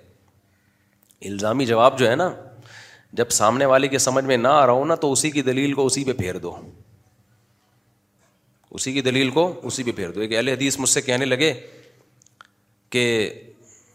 الزامی جواب جو ہے نا جب سامنے والے کے سمجھ میں نہ آ رہا ہو نا تو اسی کی دلیل کو اسی پہ پھیر دو اسی کی دلیل کو اسی پہ پھیر دو ایک اہل حدیث مجھ سے کہنے لگے کہ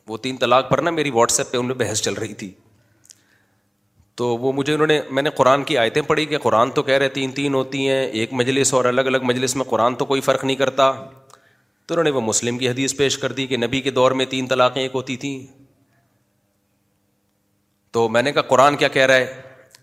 وہ تین طلاق پر نا میری واٹس ایپ پہ ان میں بحث چل رہی تھی تو وہ مجھے انہوں نے میں نے قرآن کی آیتیں پڑھی کہ قرآن تو کہہ رہے تین تین ہوتی ہیں ایک مجلس اور الگ الگ مجلس میں قرآن تو کوئی فرق نہیں کرتا تو انہوں نے وہ مسلم کی حدیث پیش کر دی کہ نبی کے دور میں تین طلاقیں ایک ہوتی تھیں تو میں نے کہا قرآن کیا کہہ رہا ہے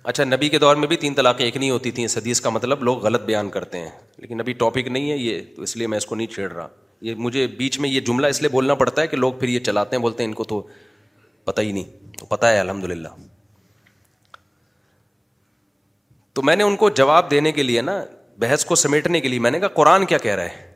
اچھا نبی کے دور میں بھی تین طلاقیں ایک نہیں ہوتی تھیں اس حدیث کا مطلب لوگ غلط بیان کرتے ہیں لیکن ابھی ٹاپک نہیں ہے یہ تو اس لیے میں اس کو نہیں چھیڑ رہا یہ مجھے بیچ میں یہ جملہ اس لیے بولنا پڑتا ہے کہ لوگ پھر یہ چلاتے ہیں بولتے ہیں ان کو تو پتہ ہی نہیں تو پتہ ہے الحمد للہ تو میں نے ان کو جواب دینے کے لیے نا بحث کو سمیٹنے کے لیے میں نے کہا قرآن کیا کہہ رہا ہے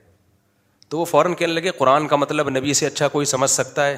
تو وہ فوراً کہنے لگے قرآن کا مطلب نبی سے اچھا کوئی سمجھ سکتا ہے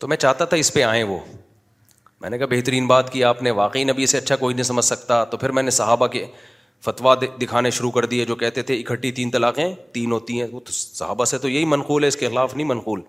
تو میں چاہتا تھا اس پہ آئیں وہ میں نے کہا بہترین بات کی آپ نے واقعی نبی سے اچھا کوئی نہیں سمجھ سکتا تو پھر میں نے صحابہ کے فتوا دکھانے شروع کر دیے جو کہتے تھے اکٹھی تین طلاقیں تین ہوتی ہیں وہ تو صحابہ سے تو یہی منقول ہے اس کے خلاف نہیں منقول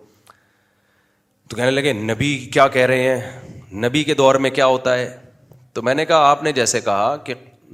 تو کہنے لگے نبی کیا کہہ رہے ہیں نبی کے دور میں کیا ہوتا ہے تو میں نے کہا آپ نے جیسے کہا کہ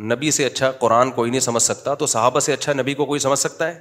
نبی سے اچھا قرآن کوئی نہیں سمجھ سکتا تو صحابہ سے اچھا نبی کو کوئی سمجھ سکتا ہے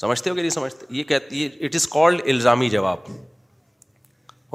سمجھتے ہو کہ نہیں سمجھتے یہ کہتی یہ اٹ از کالڈ الزامی جواب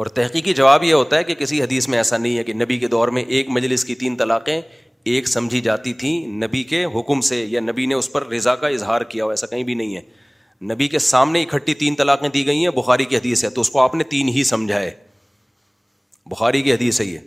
اور تحقیقی جواب یہ ہوتا ہے کہ کسی حدیث میں ایسا نہیں ہے کہ نبی کے دور میں ایک مجلس کی تین طلاقیں ایک سمجھی جاتی تھیں نبی کے حکم سے یا نبی نے اس پر رضا کا اظہار کیا ہو ایسا کہیں بھی نہیں ہے نبی کے سامنے اکٹھی تین طلاقیں دی گئی ہیں بخاری کی حدیث ہے تو اس کو آپ نے تین ہی سمجھا ہے بخاری کی حدیث ہے یہ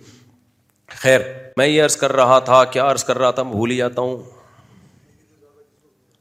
خیر میں یہ عرض کر رہا تھا کیا عرض کر رہا تھا میں بھول ہی جاتا ہوں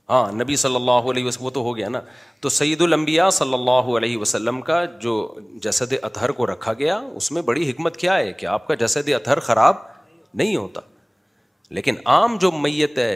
ہاں نبی صلی اللہ علیہ وسلم وہ تو ہو گیا نا تو سعید المبیا صلی اللہ علیہ وسلم کا جو جسد اطہر کو رکھا گیا اس میں بڑی حکمت کیا ہے کہ آپ کا جسد اطہر خراب نہیں ہوتا لیکن عام جو میت ہے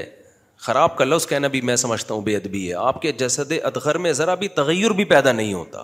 خراب کا لفظ کہنا بھی میں سمجھتا ہوں بے ادبی ہے آپ کے جسد اطہر میں ذرا بھی تغیر بھی پیدا نہیں ہوتا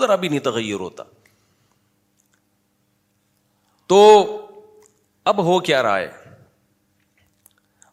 ذرا بھی نہیں تغیر ہوتا تو اب ہو کیا رائے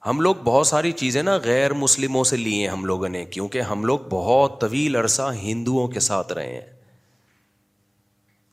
ہم لوگ بہت ساری چیزیں نا غیر مسلموں سے لیے ہیں ہم لوگوں نے کیونکہ ہم لوگ بہت طویل عرصہ ہندوؤں کے ساتھ رہے ہیں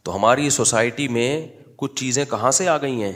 تو ہماری سوسائٹی میں کچھ چیزیں کہاں سے آ گئی ہیں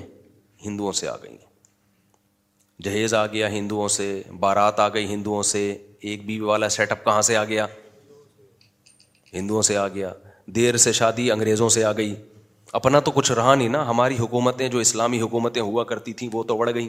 ہندوؤں سے آ گئی ہیں جہیز آ گیا ہندوؤں سے بارات آ گئی ہندوؤں سے ایک بیوی والا سیٹ اپ کہاں سے آ گیا ہندوؤں سے آ گیا دیر سے شادی انگریزوں سے آ گئی اپنا تو کچھ رہا نہیں نا ہماری حکومتیں جو اسلامی حکومتیں ہوا کرتی تھیں وہ تو بڑھ گئیں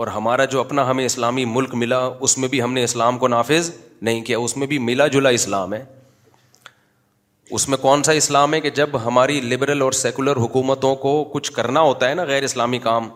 اور ہمارا جو اپنا ہمیں اسلامی ملک ملا اس میں بھی ہم نے اسلام کو نافذ نہیں کیا اس میں بھی ملا جلا اسلام ہے اس میں کون سا اسلام ہے کہ جب ہماری لبرل اور سیکولر حکومتوں کو کچھ کرنا ہوتا ہے نا غیر اسلامی کام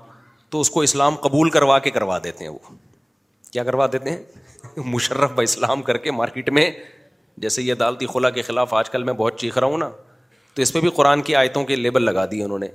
تو اس کو اسلام قبول کروا کے کروا دیتے ہیں وہ کیا کروا دیتے ہیں مشرف اسلام کر کے مارکیٹ میں جیسے یہ عدالتی خلا کے خلاف آج کل میں بہت چیخ رہا ہوں نا تو اس پہ بھی قرآن کی آیتوں کے لیبل لگا دیے انہوں نے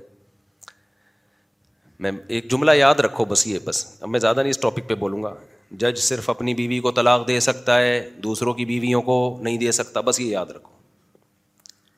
میں ایک جملہ یاد رکھو بس یہ بس اب میں زیادہ نہیں اس ٹاپک پہ بولوں گا جج صرف اپنی بیوی کو طلاق دے سکتا ہے دوسروں کی بیویوں کو نہیں دے سکتا بس یہ یاد رکھو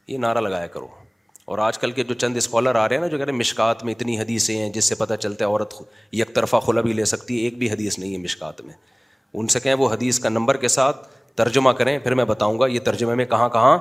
یہ نعرہ لگایا کرو اور آج کل کے جو چند اسکالر آ رہے ہیں نا جو کہہ رہے ہیں مشکات میں اتنی حدیثیں ہیں جس سے پتہ چلتا ہے عورت یک طرفہ خلا بھی لے سکتی ہے ایک بھی حدیث نہیں ہے مشکات میں ان سے کہیں وہ حدیث کا نمبر کے ساتھ ترجمہ کریں پھر میں بتاؤں گا یہ ترجمے میں کہاں کہاں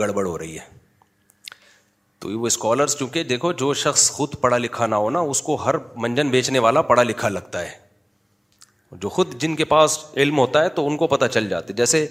گڑبڑ ہو رہی ہے تو وہ اسکالرس چونکہ دیکھو جو شخص خود پڑھا لکھا نہ ہو نا اس کو ہر منجن بیچنے والا پڑھا لکھا لگتا ہے جو خود جن کے پاس علم ہوتا ہے تو ان کو پتہ چل جاتا ہے جیسے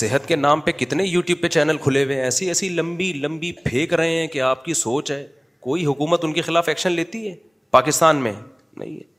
صحت کے نام پہ کتنے یوٹیوب پہ چینل کھلے ہوئے ہیں ایسی ایسی لمبی لمبی پھینک رہے ہیں کہ آپ کی سوچ ہے کوئی حکومت ان کے خلاف ایکشن لیتی ہے پاکستان میں نہیں ہے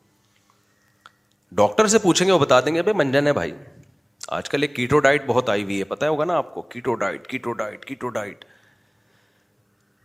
ڈاکٹر سے پوچھیں گے وہ بتا دیں گے بھائی منجن ہے بھائی آج کل ایک کیٹو ڈائٹ بہت آئی ہوئی ہے پتہ ہوگا نا آپ کو keto diet keto diet keto diet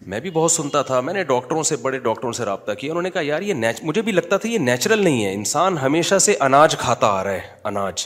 میں بھی بہت سنتا تھا میں نے ڈاکٹروں سے بڑے ڈاکٹروں سے رابطہ کیا انہوں نے کہا یار یہ نیچ... مجھے بھی لگتا تھا یہ نیچرل نہیں ہے انسان ہمیشہ سے اناج کھاتا آ رہا ہے اناج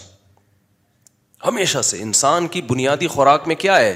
ہمیشہ سے انسان کی بنیادی خوراک میں کیا ہے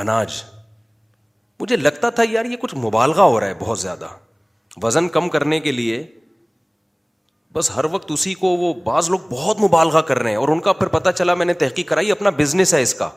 اناج مجھے لگتا تھا یار یہ کچھ مبالغہ ہو رہا ہے بہت زیادہ وزن کم کرنے کے لیے بس ہر وقت اسی کو وہ بعض لوگ بہت مبالغہ کر رہے ہیں اور ان کا پھر پتہ چلا میں نے تحقیق کرائی اپنا بزنس ہے اس کا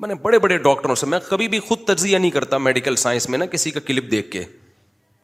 میں نے بڑے بڑے ڈاکٹروں سے میں کبھی بھی خود تجزیہ نہیں کرتا میڈیکل سائنس میں نا کسی کا کلپ دیکھ کے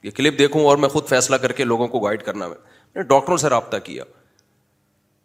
یہ کلپ دیکھوں اور میں خود فیصلہ کر کے لوگوں کو گائڈ کرنا میں نے ڈاکٹروں سے رابطہ کیا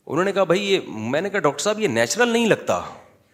انہوں نے کہا بھائی یہ میں نے کہا ڈاکٹر صاحب یہ نیچرل نہیں لگتا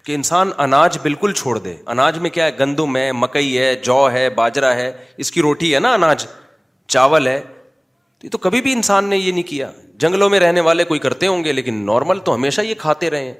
کہ انسان اناج بالکل چھوڑ دے اناج میں کیا ہے گندم ہے مکئی ہے جو ہے باجرا ہے اس کی روٹی ہے نا اناج چاول ہے تو یہ تو کبھی بھی انسان نے یہ نہیں کیا جنگلوں میں رہنے والے کوئی کرتے ہوں گے لیکن نارمل تو ہمیشہ یہ کھاتے رہے ہیں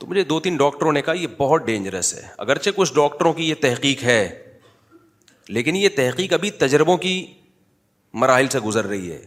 تو مجھے دو تین ڈاکٹروں نے کہا یہ بہت ڈینجرس ہے اگرچہ کچھ ڈاکٹروں کی یہ تحقیق ہے لیکن یہ تحقیق ابھی تجربوں کی مراحل سے گزر رہی ہے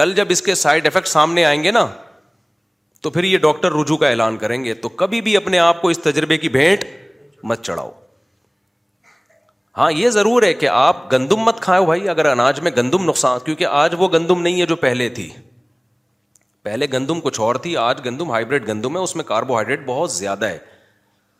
کل جب اس کے سائڈ افیکٹ سامنے آئیں گے نا تو پھر یہ ڈاکٹر رجوع کا اعلان کریں گے تو کبھی بھی اپنے آپ کو اس تجربے کی بھیٹ مت چڑھاؤ ہاں یہ ضرور ہے کہ آپ گندم مت کھاؤ بھائی اگر اناج میں گندم نقصان کیونکہ آج وہ گندم نہیں ہے جو پہلے تھی پہلے گندم کچھ اور تھی آج گندم ہائبریڈ گندم ہے اس میں کاربوہائیڈریٹ بہت زیادہ ہے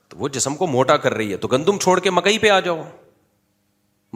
تو وہ جسم کو موٹا کر رہی ہے تو گندم چھوڑ کے مکئی پہ آ جاؤ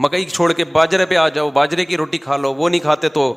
مکئی چھوڑ کے باجرے پہ آ جاؤ باجرے کی روٹی کھا لو وہ نہیں کھاتے تو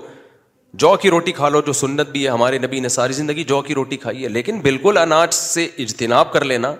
جو کی روٹی کھا لو جو سنت بھی ہے ہمارے نبی نے ساری زندگی جو کی روٹی کھائی ہے لیکن بالکل اناج سے اجتناب کر لینا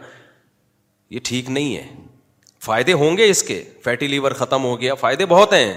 یہ ٹھیک نہیں ہے فائدے ہوں گے اس کے فیٹی لیور ختم ہو گیا فائدے بہت ہیں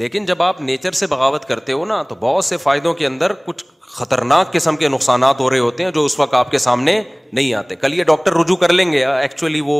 لیکن جب آپ نیچر سے بغاوت کرتے ہو نا تو بہت سے فائدوں کے اندر کچھ خطرناک قسم کے نقصانات ہو رہے ہوتے ہیں جو اس وقت آپ کے سامنے نہیں آتے کل یہ ڈاکٹر رجوع کر لیں گے ایکچولی وہ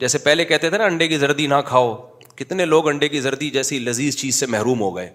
جیسے پہلے کہتے تھے نا انڈے کی زردی نہ کھاؤ کتنے لوگ انڈے کی زردی جیسی لذیذ چیز سے محروم ہو گئے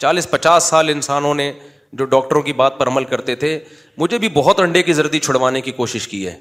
چالیس پچاس سال انسانوں نے جو ڈاکٹروں کی بات پر عمل کرتے تھے مجھے بھی بہت انڈے کی زردی چھڑوانے کی کوشش کی ہے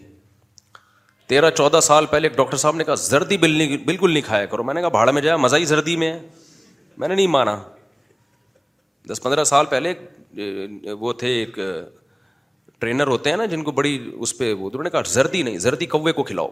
تیرہ چودہ سال پہلے ایک ڈاکٹر صاحب نے کہا زردی بل بالکل نہیں کھایا کرو میں نے کہا بھاڑ میں جایا مزہ ہی زردی میں ہے میں نے نہیں مانا دس پندرہ سال پہلے وہ تھے ایک ٹرینر ہوتے ہیں نا جن کو بڑی اس پہ وہ انہوں نے کہا زردی نہیں زردی کوے کو کھلاؤ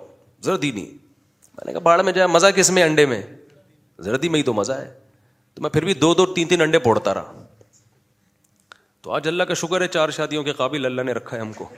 زردی نہیں میں نے کہا باڑ میں جایا مزہ کس میں انڈے میں زردی میں ہی تو مزہ ہے تو میں پھر بھی دو دو تین تین انڈے پوڑتا رہا تو آج اللہ کا شکر ہے چار شادیوں کے قابل اللہ نے رکھا ہے ہم کو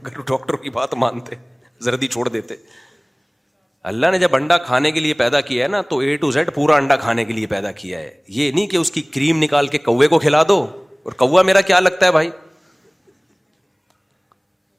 اگر ڈاکٹر کی بات مانتے زردی چھوڑ دیتے اللہ نے جب انڈا کھانے کے لیے پیدا کیا ہے نا تو اے ٹو زیڈ پورا انڈا کھانے کے لیے پیدا کیا ہے یہ نہیں کہ اس کی کریم نکال کے کوے کو کھلا دو اور کوا میرا کیا لگتا ہے بھائی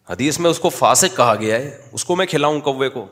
حدیث میں اس کو فاسق کہا گیا ہے اس کو میں کھلاؤں کوے کو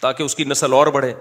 تاکہ اس کی نسل اور بڑھے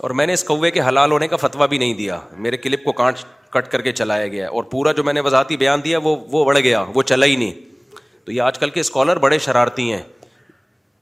اور میں نے اس کوے کے حلال ہونے کا فتویٰ بھی نہیں دیا میرے کلپ کو کانٹ کٹ کر کے چلایا گیا اور پورا جو میں نے وضاحتی بیان دیا وہ وہ بڑھ گیا وہ چلا ہی نہیں تو یہ آج کل کے اسکالر بڑے شرارتی ہیں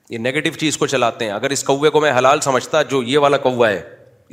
یہ نیگیٹو چیز کو چلاتے ہیں اگر اس کوے کو میں حلال سمجھتا جو یہ والا کوا ہے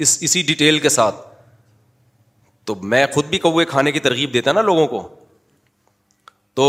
اس اسی ڈیٹیل کے ساتھ تو میں خود بھی کوے کھانے کی ترغیب دیتا نا لوگوں کو تو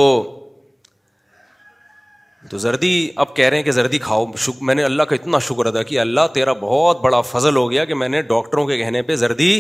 تو زردی اب کہہ رہے ہیں کہ زردی کھاؤ میں نے اللہ کا اتنا شکر ادا کہ اللہ تیرا بہت بڑا فضل ہو گیا کہ میں نے ڈاکٹروں کے کہنے پہ زردی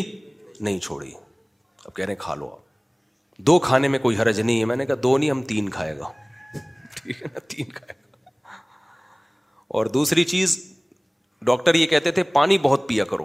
نہیں چھوڑی اب کہہ رہے ہیں کھا لو آپ دو کھانے میں کوئی حرج نہیں ہے میں نے کہا دو نہیں ہم تین کھائے گا ٹھیک ہے نا تین کھائے گا اور دوسری چیز ڈاکٹر یہ کہتے تھے پانی بہت پیا کرو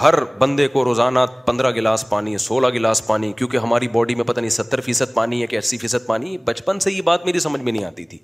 ہر بندے کو روزانہ پندرہ گلاس پانی سولہ گلاس پانی کیونکہ ہماری باڈی میں پتہ نہیں ستر فیصد پانی ہے کہ اسی فیصد پانی بچپن سے یہ بات میری سمجھ میں نہیں آتی تھی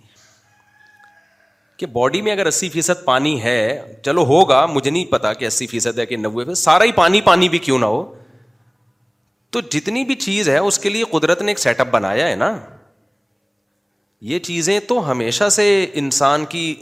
کہ باڈی میں اگر اسی فیصد پانی ہے چلو ہوگا مجھے نہیں پتا کہ اسی فیصد ہے کہ نوے فیصد سارا ہی پانی پانی بھی کیوں نہ ہو تو جتنی بھی چیز ہے اس کے لیے قدرت نے ایک سیٹ اپ بنایا ہے نا یہ چیزیں تو ہمیشہ سے انسان کی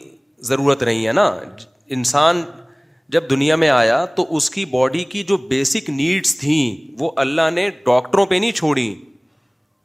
ضرورت رہی ہے نا انسان جب دنیا میں آیا تو اس کی باڈی کی جو بیسک نیڈس تھیں وہ اللہ نے ڈاکٹروں پہ نہیں چھوڑی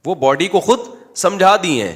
وہ باڈی کو خود سمجھا دی ہیں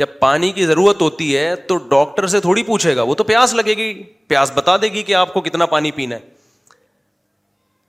جب پانی کی ضرورت ہوتی ہے تو ڈاکٹر سے تھوڑی پوچھے گا وہ تو پیاس لگے گی پیاس بتا دے گی کہ آپ کو کتنا پانی پینا ہے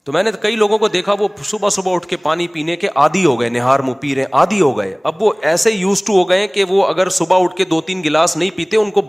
تو میں نے کئی لوگوں کو دیکھا وہ صبح صبح اٹھ کے پانی پینے کے آدھی ہو گئے نہار مو پی رہے آدھی ہو گئے اب وہ ایسے یوز ٹو ہو گئے کہ وہ اگر صبح اٹھ کے دو تین گلاس نہیں پیتے ان کو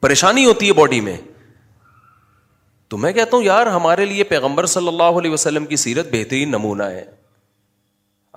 پریشانی ہوتی ہے باڈی میں تو میں کہتا ہوں یار ہمارے لیے پیغمبر صلی اللہ علیہ وسلم کی سیرت بہترین نمونہ ہے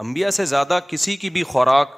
امبیا سے زیادہ کسی کی بھی خوراک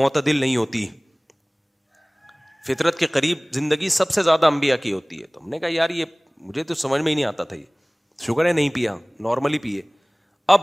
معتدل نہیں ہوتی فطرت کے قریب زندگی سب سے زیادہ امبیا کی ہوتی ہے تو ہم نے کہا یار یہ مجھے تو سمجھ میں ہی نہیں آتا تھا یہ شوگر ہے نہیں پیا نارملی پیے اب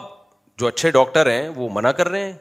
جو اچھے ڈاکٹر ہیں وہ منع کر رہے ہیں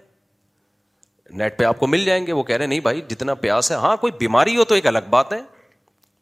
نیٹ پہ آپ کو مل جائیں گے وہ کہہ رہے ہیں نہیں بھائی جتنا پیاس ہے ہاں کوئی بیماری ہو تو ایک الگ بات ہے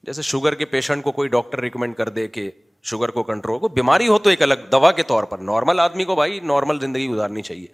جیسے شوگر کے پیشنٹ کو کوئی ڈاکٹر ریکمینڈ کر دے کہ شوگر کو کنٹرول کو بیماری ہو تو ایک الگ دوا کے طور پر نارمل آدمی کو بھائی نارمل زندگی گزارنی چاہیے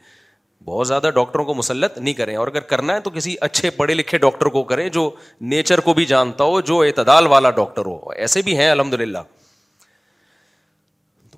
بہت زیادہ ڈاکٹروں کو مسلط نہیں کریں اور اگر کرنا ہے تو کسی اچھے پڑھے لکھے ڈاکٹر کو کریں جو نیچر کو بھی جانتا ہو جو اعتدال والا ڈاکٹر ہو ایسے بھی ہیں الحمد للہ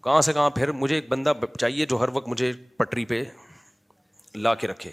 کہاں سے کہاں پھر مجھے ایک بندہ چاہیے جو ہر وقت مجھے پٹری پہ لا کے رکھے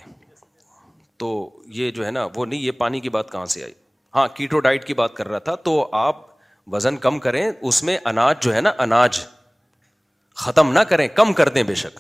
تو یہ جو ہے نا وہ نہیں یہ پانی کی بات کہاں سے آئی ہاں کیٹو ڈائٹ کی بات کر رہا تھا تو آپ وزن کم کریں اس میں اناج جو ہے نا اناج ختم نہ کریں کم کر دیں بے شک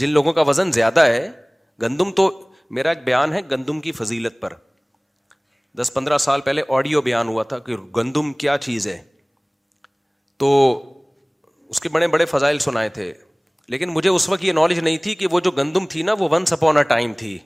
جن لوگوں کا وزن زیادہ ہے گندم تو میرا ایک بیان ہے گندم کی فضیلت پر دس پندرہ سال پہلے آڈیو بیان ہوا تھا کہ گندم کیا چیز ہے تو اس کے بڑے بڑے فضائل سنائے تھے لیکن مجھے اس وقت یہ نالج نہیں تھی کہ وہ جو گندم تھی نا وہ ونس اپون اے ٹائم تھی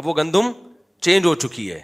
اب وہ گندم چینج ہو چکی ہے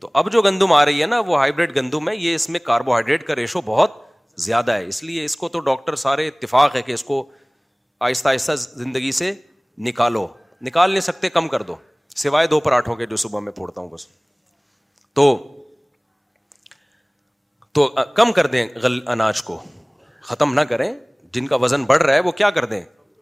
تو اب جو گندم آ رہی ہے نا وہ ہائیبریڈ گندم ہے یہ اس میں کاربوہائیڈریٹ کا ریشو بہت زیادہ ہے اس لیے اس کو تو ڈاکٹر سارے اتفاق ہے کہ اس کو آہستہ آہستہ زندگی سے نکالو نکال نہیں سکتے کم کر دو سوائے دو پراٹھوں کے جو صبح میں پھوڑتا ہوں بس تو تو کم کر دیں اناج کو ختم نہ کریں جن کا وزن بڑھ رہا ہے وہ کیا کر دیں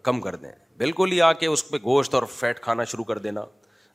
کم کر دیں بالکل ہی آ کے اس پہ گوشت اور فیٹ کھانا شروع کر دینا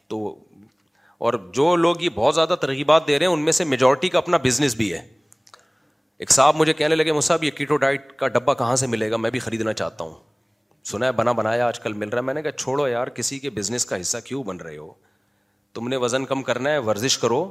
تو اور جو لوگ یہ بہت زیادہ ترغیبات دے رہے ہیں ان میں سے میجورٹی کا اپنا بزنس بھی ہے ایک صاحب مجھے کہنے لگے مصحب یہ کیٹو ڈائٹ کا ڈبہ کہاں سے ملے گا میں بھی خریدنا چاہتا ہوں سنا ہے بنا بنایا آج کل مل رہا ہے میں نے کہا چھوڑو یار کسی کے بزنس کا حصہ کیوں بن رہے ہو تم نے وزن کم کرنا ہے ورزش کرو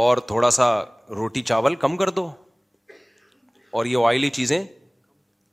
اور تھوڑا سا روٹی چاول کم کر دو اور یہ آئلی چیزیں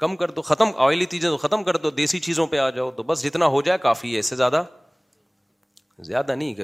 کم کر دو ختم آئلی چیزیں ختم کر دو دیسی چیزوں پہ آ جاؤ تو بس جتنا ہو جائے کافی ہے اس سے زیادہ زیادہ نہیں کہ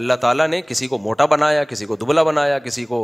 اللہ تعالیٰ نے کسی کو موٹا بنایا کسی کو دبلا بنایا کسی کو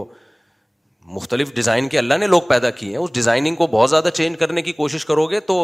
مختلف ڈیزائن کے اللہ نے لوگ پیدا کیے ہیں اس ڈیزائننگ کو بہت زیادہ چینج کرنے کی کوشش کرو گے تو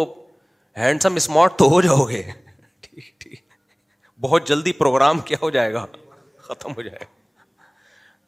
ہینڈسم اسمارٹ تو ہو جاؤ گے ٹھیک ٹھیک بہت جلدی پروگرام کیا ہو جائے گا ختم ہو جائے گا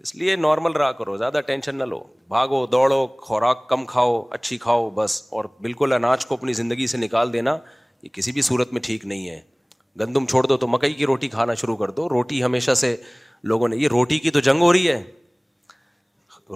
اس لیے نارمل رہا کرو زیادہ ٹینشن نہ لو بھاگو دوڑو خوراک کم کھاؤ اچھی کھاؤ بس اور بالکل اناج کو اپنی زندگی سے نکال دینا یہ کسی بھی صورت میں ٹھیک نہیں ہے گندم چھوڑ دو تو مکئی کی روٹی کھانا شروع کر دو روٹی ہمیشہ سے لوگوں نے یہ روٹی کی تو جنگ ہو رہی ہے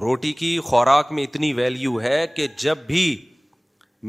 روٹی کی خوراک میں اتنی ویلیو ہے کہ جب بھی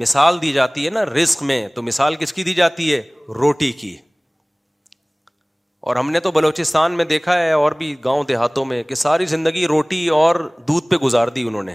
مثال دی جاتی ہے نا رسک میں تو مثال کس کی دی جاتی ہے روٹی کی اور ہم نے تو بلوچستان میں دیکھا ہے اور بھی گاؤں دیہاتوں میں کہ ساری زندگی روٹی اور دودھ پہ گزار دی انہوں نے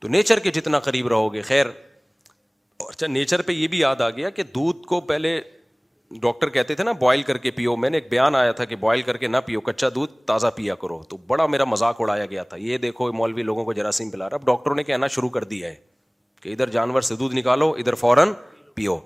تو نیچر کے جتنا قریب رہو گے خیر اچھا نیچر پہ یہ بھی یاد آ گیا کہ دودھ کو پہلے ڈاکٹر کہتے تھے نا بوائل کر کے پیو میں نے ایک بیان آیا تھا کہ بوائل کر کے نہ پیو کچا دودھ تازہ پیا کرو تو بڑا میرا مذاق اڑایا گیا تھا یہ دیکھو مولوی لوگوں کو جراثیم پلا رہا اب ڈاکٹر نے کہنا شروع کر دیا ہے کہ ادھر جانور سے دودھ نکالو ادھر فوراً پیو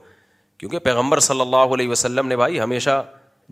کیونکہ پیغمبر صلی اللہ علیہ وسلم نے بھائی ہمیشہ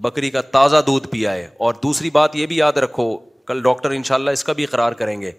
بکری کا تازہ دودھ پیا ہے اور دوسری بات یہ بھی یاد رکھو کل ڈاکٹر ان شاء اللہ اس کا بھی اقرار کریں گے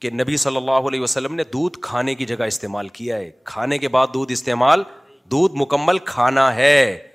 کہ نبی صلی اللہ علیہ وسلم نے دودھ کھانے کی جگہ استعمال کیا ہے کھانے کے بعد دودھ استعمال دودھ مکمل کھانا ہے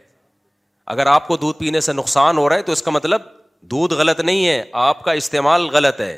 اگر آپ کو دودھ پینے سے نقصان ہو رہا ہے تو اس کا مطلب دودھ غلط نہیں ہے آپ کا استعمال غلط ہے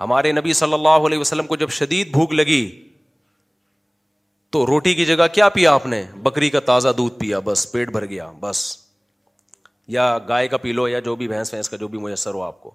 ہمارے نبی صلی اللہ علیہ وسلم کو جب شدید بھوک لگی تو روٹی کی جگہ کیا پیا آپ نے بکری کا تازہ دودھ پیا بس پیٹ بھر گیا بس یا گائے کا پیلو یا جو بھی بھینس بھینس کا جو بھی میسر ہو آپ کو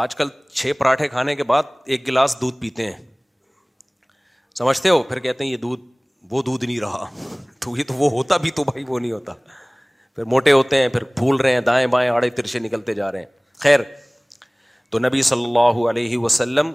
آج کل چھ پراٹھے کھانے کے بعد ایک گلاس دودھ پیتے ہیں سمجھتے ہو پھر کہتے ہیں یہ دودھ وہ دودھ نہیں رہا تو یہ تو وہ ہوتا بھی تو بھائی وہ نہیں ہوتا پھر موٹے ہوتے ہیں پھر پھول رہے ہیں دائیں بائیں آڑے ترچے نکلتے جا رہے ہیں خیر تو نبی صلی اللہ علیہ وسلم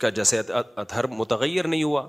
کا جیسے ادھر متغیر نہیں ہوا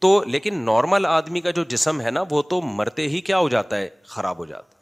تو لیکن نارمل آدمی کا جو جسم ہے نا وہ تو مرتے ہی کیا ہو جاتا ہے خراب ہو جاتا ہے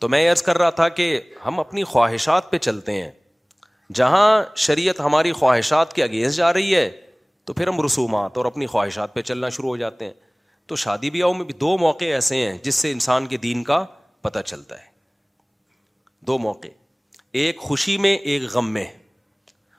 تو میں عرض کر رہا تھا کہ ہم اپنی خواہشات پہ چلتے ہیں جہاں شریعت ہماری خواہشات کے اگینسٹ جا رہی ہے تو پھر ہم رسومات اور اپنی خواہشات پہ چلنا شروع ہو جاتے ہیں تو شادی بیاہوں میں بھی دو موقع ایسے ہیں جس سے انسان کے دین کا پتہ چلتا ہے دو موقع ایک خوشی میں ایک غم میں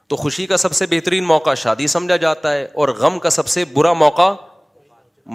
تو خوشی کا سب سے بہترین موقع شادی سمجھا جاتا ہے اور غم کا سب سے برا موقع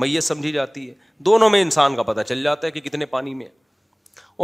میت سمجھی جاتی ہے دونوں میں انسان کا پتہ چل جاتا ہے کہ کتنے پانی میں ہے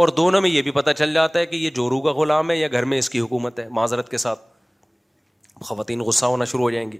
اور دونوں میں یہ بھی پتہ چل جاتا ہے کہ یہ جورو کا غلام ہے یا گھر میں اس کی حکومت ہے معذرت کے ساتھ خواتین غصہ ہونا شروع ہو جائیں گی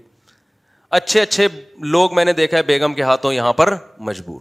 اچھے اچھے لوگ میں نے دیکھا ہے بیگم کے ہاتھوں یہاں پر مجبور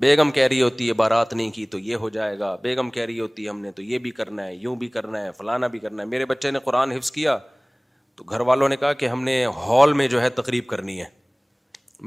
بیگم کہہ رہی ہوتی ہے بارات نہیں کی تو یہ ہو جائے گا بیگم کہہ رہی ہوتی ہے ہم نے تو یہ بھی کرنا ہے یوں بھی کرنا ہے فلانا بھی کرنا ہے میرے بچے نے قرآن حفظ کیا تو گھر والوں نے کہا کہ ہم نے ہال میں جو ہے تقریب کرنی ہے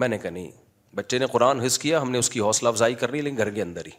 میں نے کہا نہیں بچے نے قرآن حفظ کیا ہم نے اس کی حوصلہ افزائی کرنی لیکن گھر کے اندر ہی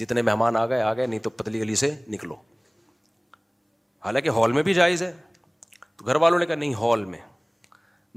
جتنے مہمان آ گئے آ گئے نہیں تو پتلی گلی سے نکلو حالانکہ ہال میں بھی جائز ہے تو گھر والوں نے کہا نہیں ہال میں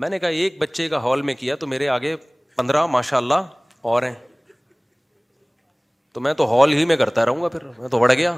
میں نے کہا ایک بچے کا ہال میں کیا تو میرے آگے پندرہ ماشاء اللہ اور ہیں تو میں تو ہال ہی میں کرتا رہوں گا پھر میں تو بڑھ گیا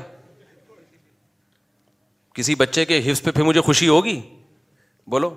کسی بچے کے حفظ پہ پھر مجھے خوشی ہوگی بولو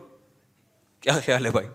کیا خیال ہے بھائی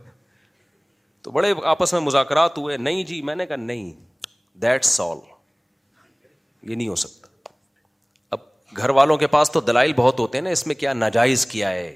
تو بڑے آپس میں مذاکرات ہوئے نہیں جی میں نے کہا نہیں دیٹ سالو یہ نہیں ہو سکتا اب گھر والوں کے پاس تو دلائل بہت ہوتے ہیں نا اس میں کیا ناجائز کیا ہے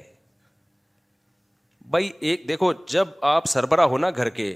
بھائی ایک دیکھو جب آپ سربراہ ہونا گھر کے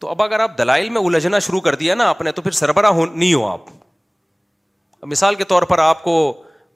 تو اب اگر آپ دلائل میں الجھنا شروع کر دیا نا آپ نے تو پھر سربراہ نہیں ہو آپ مثال کے طور پر آپ کو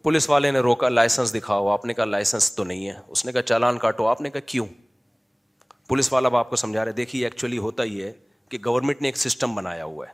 پولیس والے نے روکا لائسنس دکھاؤ آپ نے کہا لائسنس تو نہیں ہے اس نے کہا چالان کاٹو آپ نے کہا کیوں پولیس والا آپ کو سمجھا رہے دیکھیے ایکچولی ہوتا ہی ہے کہ گورنمنٹ نے ایک سسٹم بنایا ہوا ہے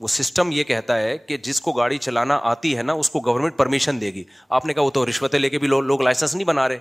وہ سسٹم یہ کہتا ہے کہ جس کو گاڑی چلانا آتی ہے نا اس کو گورنمنٹ پرمیشن دے گی آپ نے کہا وہ تو رشوتیں لے کے بھی لوگ لائسنس نہیں بنا رہے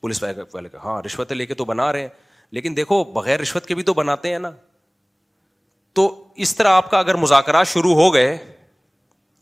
پولیس والے ہاں رشوتیں لے کے تو بنا رہے ہیں لیکن دیکھو بغیر رشوت کے بھی تو بناتے ہیں نا تو اس طرح آپ کا اگر مذاکرات شروع ہو گئے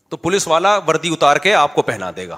تو پولیس والا وردی اتار کے آپ کو پہنا دے گا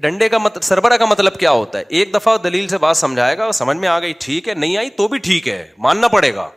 ڈنڈے کا مطلب سربراہ کا مطلب کیا ہوتا ہے ایک دفعہ دلیل سے بات سمجھائے گا سمجھ میں آ گئی ٹھیک ہے نہیں آئی تو بھی ٹھیک ہے ماننا پڑے گا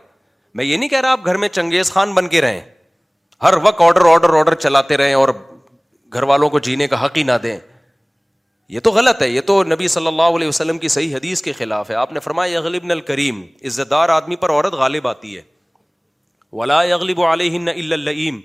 میں یہ نہیں کہہ رہا آپ گھر میں چنگیز خان بن کے رہیں ہر وقت آرڈر آڈر آڈر چلاتے رہیں اور گھر والوں کو جینے کا حق ہی نہ دیں یہ تو غلط ہے یہ تو نبی صلی اللہ علیہ وسلم کی صحیح حدیث کے خلاف ہے آپ نے فرمایا یغلب نل کریم عزت دار آدمی پر عورت غالب آتی ہے ولا یغلب علیہ علیہم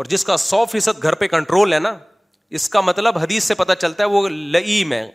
اور جس کا سو فیصد گھر پہ کنٹرول ہے نا اس کا مطلب حدیث سے پتہ چلتا ہے وہ لئیم ہے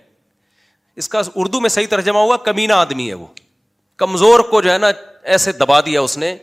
اس کا اردو میں صحیح ترجمہ ہوا کمینہ آدمی ہے وہ کمزور کو جو ہے نا ایسے دبا دیا اس نے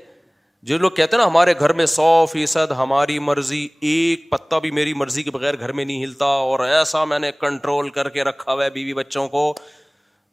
جو لوگ کہتے ہیں نا ہمارے گھر میں سو فیصد ہماری مرضی ایک پتا بھی میری مرضی کے بغیر گھر میں نہیں ہلتا اور ایسا میں نے کنٹرول کر کے رکھا ہوا ہے بیوی بچوں کو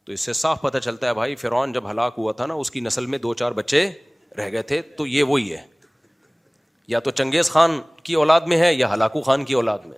تو اس سے صاف پتہ چلتا ہے بھائی فرعون جب ہلاک ہوا تھا نا اس کی نسل میں دو چار بچے رہ گئے تھے تو یہ وہی ہے یا تو چنگیز خان کی اولاد میں ہے یا ہلاکو خان کی اولاد میں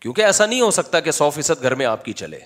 کیونکہ ایسا نہیں ہو سکتا کہ سو فیصد گھر میں آپ کی چلے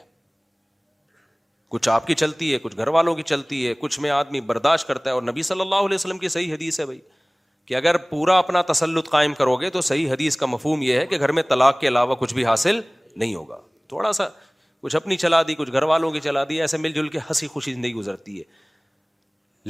کچھ آپ کی چلتی ہے کچھ گھر والوں کی چلتی ہے کچھ میں آدمی برداشت کرتا ہے اور نبی صلی اللہ علیہ وسلم کی صحیح حدیث ہے بھائی کہ اگر پورا اپنا تسلط قائم کرو گے تو صحیح حدیث کا مفہوم یہ ہے کہ گھر میں طلاق کے علاوہ کچھ بھی حاصل نہیں ہوگا تھوڑا سا کچھ اپنی چلا دی کچھ گھر والوں کی چلا دی ایسے مل جل کے ہنسی خوشی زندگی گزرتی ہے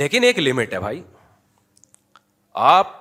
لیکن ایک لمٹ ہے بھائی آپ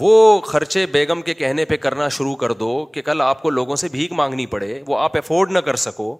وہ خرچے بیگم کے کہنے پہ کرنا شروع کر دو کہ کل آپ کو لوگوں سے بھیک مانگنی پڑے وہ آپ افورڈ نہ کر سکو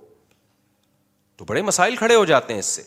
تو بڑے مسائل کھڑے ہو جاتے ہیں اس سے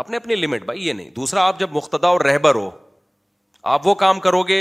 آپ نے اپنی لمٹ بھائی یہ نہیں دوسرا آپ جب مقتدا اور رہبر ہو آپ وہ کام کرو گے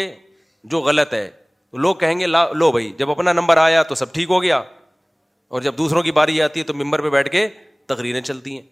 جو غلط ہے تو لوگ کہیں گے لا لو بھائی جب اپنا نمبر آیا تو سب ٹھیک ہو گیا اور جب دوسروں کی باری آتی ہے تو ممبر پہ بیٹھ کے تقریریں چلتی ہیں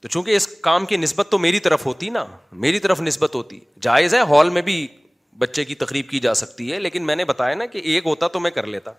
تو چونکہ اس کام کی نسبت تو میری طرف ہوتی نا میری طرف نسبت ہوتی جائز ہے ہال میں بھی بچے کی تقریب کی جا سکتی ہے لیکن میں نے بتایا نا کہ ایک ہوتا تو میں کر لیتا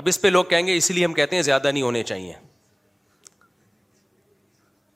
اب اس پہ لوگ کہیں گے اسی لیے ہم کہتے ہیں زیادہ نہیں ہونے چاہیے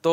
تو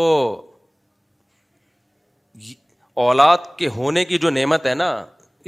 اولاد کے ہونے کی جو نعمت ہے نا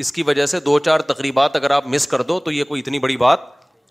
اس کی وجہ سے دو چار تقریبات اگر آپ مس کر دو تو یہ کوئی اتنی بڑی بات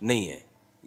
نہیں ہے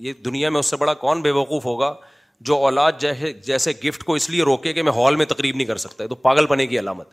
یہ دنیا میں اس سے بڑا کون بے وقوف ہوگا جو اولاد جیسے جیسے گفٹ کو اس لیے روکے کہ میں ہال میں تقریب نہیں کر سکتا تو پاگل پنے کی علامت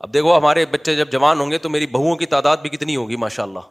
اب دیکھو ہمارے بچے جب جوان ہوں گے تو میری بہوؤں کی تعداد بھی کتنی ہوگی ماشاء اللہ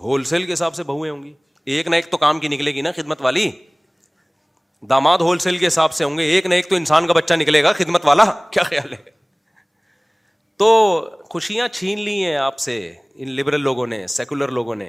ہول سیل کے حساب سے بہویں ہوں گی ایک نہ ایک تو کام کی نکلے گی نا خدمت والی داماد ہول سیل کے حساب سے ہوں گے ایک ایک نہ تو انسان کا بچہ نکلے گا خدمت والا کیا خیال ہے تو خوشیاں چھین چھین لی ہیں آپ سے ان لبرل لوگوں لوگوں نے نے سیکولر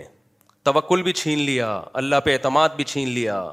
توکل بھی لیا اللہ پہ اعتماد بھی چھین لیا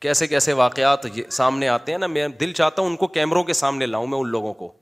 کیسے کیسے واقعات سامنے آتے ہیں نا میں دل چاہتا ہوں ان کو کیمروں کے سامنے لاؤں میں ان لوگوں کو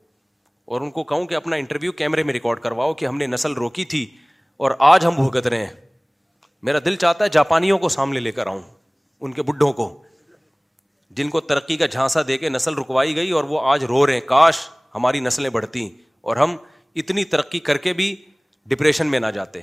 اور ان کو کہوں کہ اپنا انٹرویو کیمرے میں ریکارڈ کرواؤ کہ ہم نے نسل روکی تھی اور آج ہم بھگت رہے ہیں میرا دل چاہتا ہے جاپانیوں کو سامنے لے کر آؤں ان کے بڈھوں کو جن کو ترقی کا جھانسا دے کے نسل رکوائی گئی اور وہ آج رو رہے ہیں کاش ہماری نسلیں بڑھتی اور ہم اتنی ترقی کر کے بھی ڈپریشن میں نہ جاتے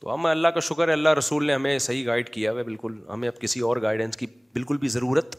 تو ہم اللہ کا شکر ہے اللہ رسول نے ہمیں صحیح گائڈ کیا ہے بالکل ہمیں اب کسی اور گائیڈنس کی بالکل بھی ضرورت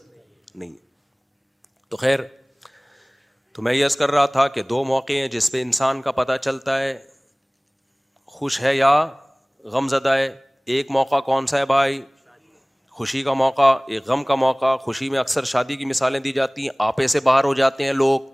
نہیں ہے تو خیر تو میں یس کر رہا تھا کہ دو موقع ہیں جس پہ انسان کا پتہ چلتا ہے خوش ہے یا غم زدہ ہے ایک موقع کون سا ہے بھائی خوشی کا موقع ایک غم کا موقع خوشی میں اکثر شادی کی مثالیں دی جاتی ہیں آپے سے باہر ہو جاتے ہیں لوگ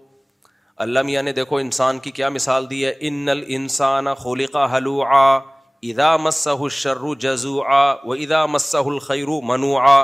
اللہ میاں نے دیکھو انسان کی کیا مثال دی ہے ان نل انسان خول حلو آ ادا مسر جزو آ ادا مسح خیرو منو آ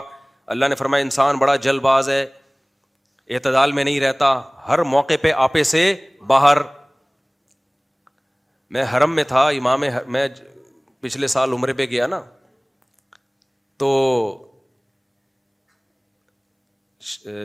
اللہ نے فرمایا انسان بڑا جل باز ہے اعتدال میں نہیں رہتا ہر موقع پہ آپے سے باہر میں حرم میں تھا امام میں پچھلے سال عمرے پہ گیا نا تو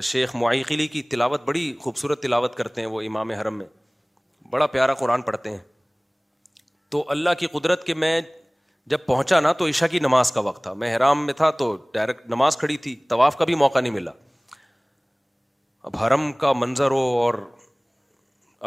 شیخ معیقلی کی تلاوت بڑی خوبصورت تلاوت کرتے ہیں وہ امام حرم میں بڑا پیارا قرآن پڑھتے ہیں تو اللہ کی قدرت کے میں جب پہنچا نا تو عشاء کی نماز کا وقت تھا میں حرام میں تھا تو ڈائریکٹ نماز کھڑی تھی طواف کا بھی موقع نہیں ملا اب حرم کا منظر ہو اور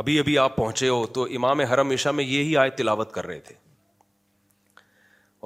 ابھی ابھی آپ پہنچے ہو تو امام حرم عشاء میں یہی آئے تلاوت کر رہے تھے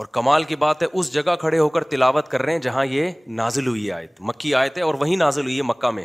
اور کمال کی بات ہے اس جگہ کھڑے ہو کر تلاوت کر رہے ہیں جہاں یہ نازل ہوئی آئے مکی آئے تھے اور وہیں نازل ہوئی ہے مکہ میں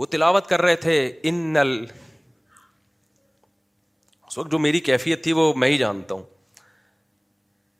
وہ تلاوت کر رہے تھے ان نل اس وقت جو میری کیفیت تھی وہ میں ہی جانتا ہوں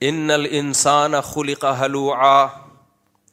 ان نل انسان خلق حلو آ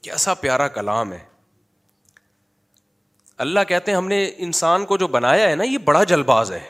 کیسا پیارا کلام ہے اللہ کہتے ہیں ہم نے انسان کو جو بنایا ہے نا یہ بڑا جلباز ہے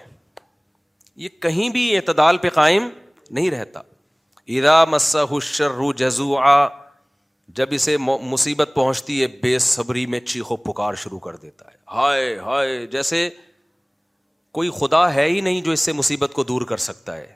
یہ کہیں بھی اعتدال پہ قائم نہیں رہتا ادا مسا حشر جزوا جب اسے مصیبت پہنچتی ہے بے صبری میں چیخو پکار شروع کر دیتا ہے ہائے ہائے جیسے کوئی خدا ہے ہی نہیں جو اس سے مصیبت کو دور کر سکتا ہے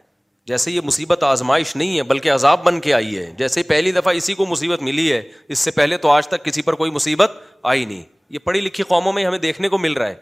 جیسے یہ مصیبت آزمائش نہیں ہے بلکہ عذاب بن کے آئی ہے جیسے پہلی دفعہ اسی کو مصیبت ملی ہے اس سے پہلے تو آج تک کسی پر کوئی مصیبت آئی نہیں یہ پڑھی لکھی قوموں میں ہمیں دیکھنے کو مل رہا ہے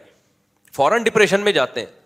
فوراً ڈپریشن میں جاتے ہیں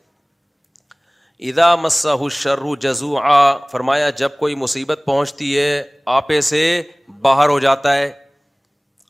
ادا مسح شرو جزو آ فرمایا جب کوئی مصیبت پہنچتی ہے آپے سے باہر ہو جاتا ہے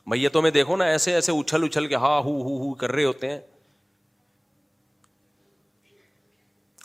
میتوں میں دیکھو نا ایسے ایسے اچھل اچھل کے ہا کر رہے ہوتے ہیں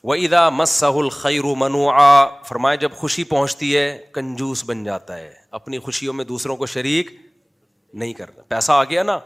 وہ ادا مسح الخیر منو آ فرمایا جب خوشی پہنچتی ہے کنجوس بن جاتا ہے اپنی خوشیوں میں دوسروں کو شریک نہیں کرنا پیسہ آ گیا نا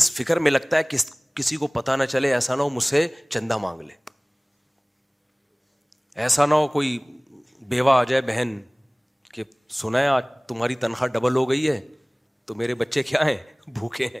اس فکر میں لگتا ہے کس کسی کو پتہ نہ چلے ایسا نہ ہو مجھ سے چندہ مانگ لے ایسا نہ ہو کوئی بیوہ آ جائے بہن کہ سنا ہے آج تمہاری تنخواہ ڈبل ہو گئی ہے تو میرے بچے کیا ہیں بھوکے ہیں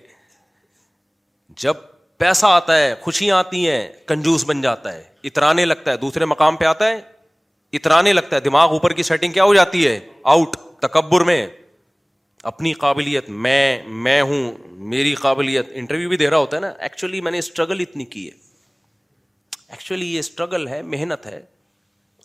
جب پیسہ آتا ہے خوشیاں آتی ہیں کنجوس بن جاتا ہے اترانے لگتا ہے دوسرے مقام پہ آتا ہے اترانے لگتا ہے دماغ اوپر کی سیٹنگ کیا ہو جاتی ہے آؤٹ تکبر میں اپنی قابلیت میں میں ہوں میری قابلیت انٹرویو بھی دے رہا ہوتا ہے نا ایکچولی میں نے اسٹرگل اتنی کی ہے ایکچولی یہ اسٹرگل ہے محنت ہے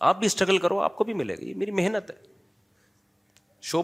آپ بھی اسٹرگل کرو آپ کو بھی ملے گا یہ میری محنت ہے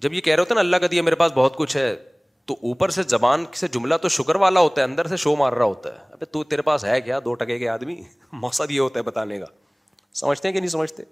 جب یہ کہہ رہے ہوتے نا اللہ کا دیا میرے پاس بہت کچھ ہے تو اوپر سے زبان سے جملہ تو شکر والا ہوتا ہے اندر سے شو مار رہا ہوتا ہے تو تیرے پاس ہے کیا دو ٹکے کے آدمی مقصد یہ ہوتا ہے بتانے کا سمجھتے ہیں کہ نہیں سمجھتے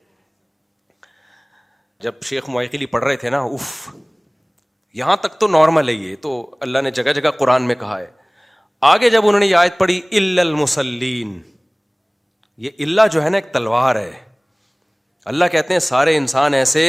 جب شیخ معیقلی پڑھ رہے تھے نا اف یہاں تک تو نارمل ہے یہ تو اللہ نے جگہ جگہ قرآن میں کہا ہے آگے جب انہوں نے یاد پڑھی المسلین یہ اللہ جو ہے نا ایک تلوار ہے اللہ کہتے ہیں سارے انسان ایسے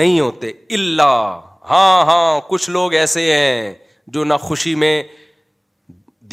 نہیں ہوتے اللہ ہاں ہاں کچھ لوگ ایسے ہیں جو نہ خوشی میں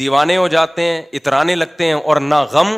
دیوانے ہو جاتے ہیں اترانے لگتے ہیں اور نہ غم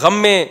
غم میں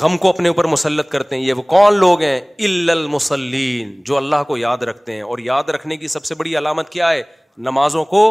غم کو اپنے اوپر مسلط کرتے ہیں یہ وہ کون لوگ ہیں الل المسلین جو اللہ کو یاد رکھتے ہیں اور یاد رکھنے کی سب سے بڑی علامت کیا ہے نمازوں کو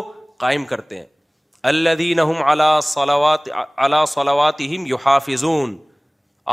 قائم کرتے ہیں الدین علا الا صلاوات علّہ صلاوات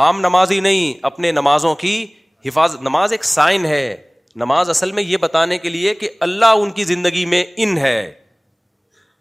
عام نمازی نہیں اپنے نمازوں کی حفاظت نماز ایک سائن ہے نماز اصل میں یہ بتانے کے لیے کہ اللہ ان کی زندگی میں ان ہے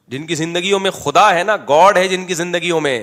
جن کی زندگیوں میں خدا ہے نا گاڈ ہے جن کی زندگیوں میں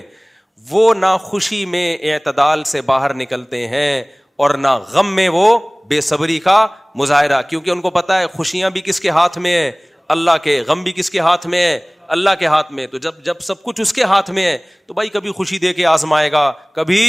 وہ نہ خوشی میں اعتدال سے باہر نکلتے ہیں اور نہ غم میں وہ بے صبری کا مظاہرہ کیونکہ ان کو پتا ہے خوشیاں بھی کس کے ہاتھ میں ہے اللہ کے غم بھی کس کے ہاتھ میں ہے اللہ کے ہاتھ میں تو جب جب سب کچھ اس کے ہاتھ میں ہے تو بھائی کبھی خوشی دے کے آزمائے گا کبھی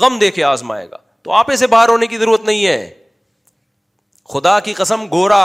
غم دے کے آزمائے گا تو آپ سے باہر ہونے کی ضرورت نہیں ہے خدا کی قسم گورا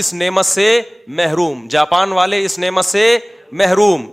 اس نعمت سے محروم جاپان والے اس نعمت سے محروم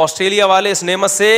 آسٹریلیا والے اس نعمت سے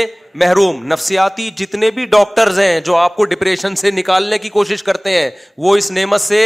محروم نفسیاتی جتنے بھی ڈاکٹرز ہیں جو آپ کو ڈپریشن سے نکالنے کی کوشش کرتے ہیں وہ اس نعمت سے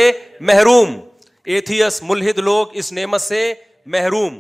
محروم ایتھیس ملحد لوگ اس نعمت سے محروم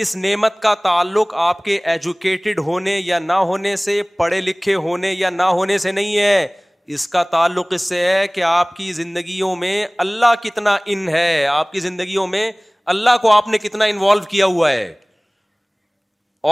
اس نعمت کا تعلق آپ کے ایجوکیٹڈ ہونے یا نہ ہونے سے پڑھے لکھے ہونے یا نہ ہونے سے نہیں ہے اس کا تعلق اس سے ہے کہ آپ کی زندگیوں میں اللہ کتنا ان ہے آپ کی زندگیوں میں اللہ کو آپ نے کتنا انوالو کیا ہوا ہے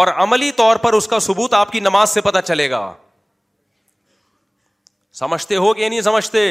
اور عملی طور پر اس کا ثبوت آپ کی نماز سے پتہ چلے گا سمجھتے ہو کہ نہیں سمجھتے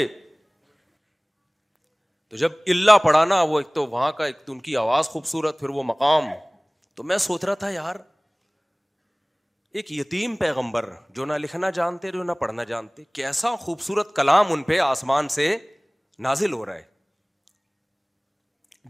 تو جب اللہ پڑھانا وہ ایک تو وہاں کا ایک تو ان کی آواز خوبصورت پھر وہ مقام تو میں سوچ رہا تھا یار ایک یتیم پیغمبر جو نہ لکھنا جانتے جو نہ پڑھنا جانتے کیسا خوبصورت کلام ان پہ آسمان سے نازل ہو رہا ہے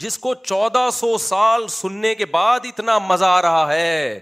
جس کو چودہ سو سال سننے کے بعد اتنا مزہ آ رہا ہے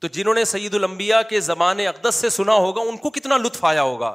تو جنہوں نے سعید المبیا کے زمانے اقدس سے سنا ہوگا ان کو کتنا لطف آیا ہوگا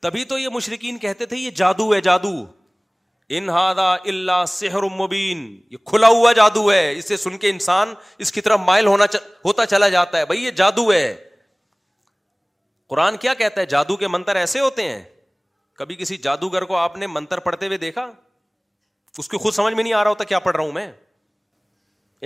تبھی تو یہ مشرقین کہتے تھے یہ جادو ہے جادو انہادا اللہ سہر مبین یہ کھلا ہوا جادو ہے اسے سن کے انسان اس کی طرف مائل ہونا ہوتا چلا جاتا ہے بھائی یہ جادو ہے قرآن کیا کہتا ہے جادو کے منتر ایسے ہوتے ہیں کبھی کسی جادوگر کو آپ نے منتر پڑھتے ہوئے دیکھا اس کی خود سمجھ میں نہیں آ رہا ہوتا کیا پڑھ رہا ہوں میں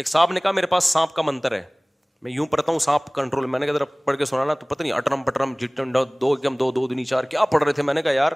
ایک صاحب نے کہا میرے پاس سانپ کا منتر ہے میں یوں پڑھتا ہوں سانپ کنٹرول میں نے کہا پڑھ کے سنا نا تو پتہ نہیں اٹرم پٹرم جٹ دو دو دن چار کیا پڑھ رہے تھے میں نے کہا یار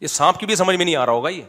یہ سانپ کی بھی سمجھ میں نہیں آ رہا ہوگا یہ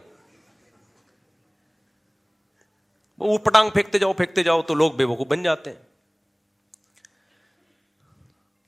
وہ پٹانگ پھینکتے جاؤ پھینکتے جاؤ تو لوگ بے وقوف بن جاتے ہیں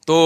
تو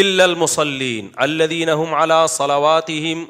المسلین الدین صلاواتیم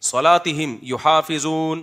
سلام یو حافظون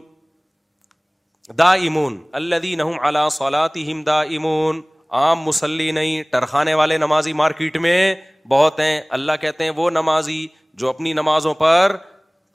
دا امون اللہ اللہ سولام دا امون عام مسلی نہیں ٹرخانے والے نمازی مارکیٹ میں بہت ہیں اللہ کہتے ہیں وہ نمازی جو اپنی نمازوں پر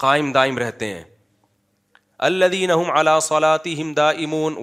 قائم دائم رہتے ہیں الدین ہم دا امون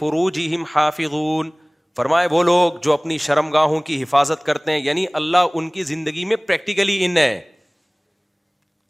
ہم حافظون فرمائے وہ لوگ جو اپنی شرم گاہوں کی حفاظت کرتے ہیں یعنی اللہ ان کی زندگی میں پریکٹیکلی ان ہے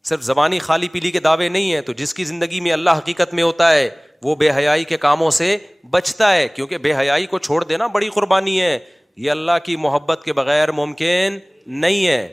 صرف زبانی خالی پیلی کے دعوے نہیں ہیں تو جس کی زندگی میں اللہ حقیقت میں ہوتا ہے وہ بے حیائی کے کاموں سے بچتا ہے کیونکہ بے حیائی کو چھوڑ دینا بڑی قربانی ہے یہ اللہ کی محبت کے بغیر ممکن نہیں ہے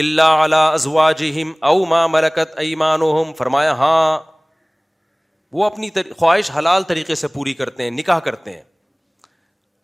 اللہ علی ازوا جہم او ما ملکت ای فرمایا ہاں وہ اپنی خواہش حلال طریقے سے پوری کرتے ہیں نکاح کرتے ہیں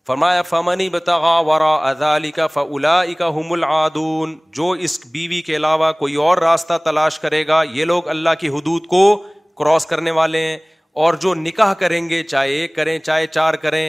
فرمایا فمنی بتا ذالک فاولائک کا العادون جو اس بیوی کے علاوہ کوئی اور راستہ تلاش کرے گا یہ لوگ اللہ کی حدود کو کراس کرنے والے ہیں اور جو نکاح کریں گے چاہے ایک کریں چاہے چار کریں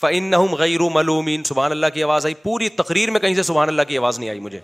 فن غیر ملومین سبحان اللہ کی آواز آئی پوری تقریر میں کہیں سے سبحان اللہ کی آواز نہیں آئی مجھے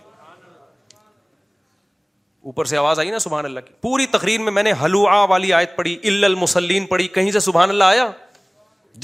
اوپر سے آواز آئی نا سبحان اللہ کی پوری تقریر میں میں نے ہلوا والی آیت پڑھی ال المسلین پڑھی کہیں سے سبحان اللہ آیا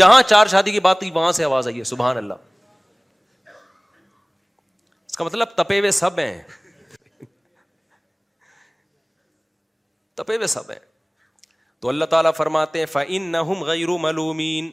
جہاں چار شادی کی بات تھی وہاں سے آواز آئی ہے سبحان اللہ اس کا مطلب تپے ہوئے سب ہیں تپے ہوئے سب ہیں تو اللہ تعالیٰ فرماتے ہیں فعین نہ ملومین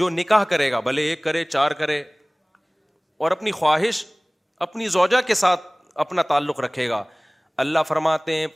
جو نکاح کرے گا بھلے ایک کرے چار کرے اور اپنی خواہش اپنی زوجہ کے ساتھ اپنا تعلق رکھے گا اللہ فرماتے ہیں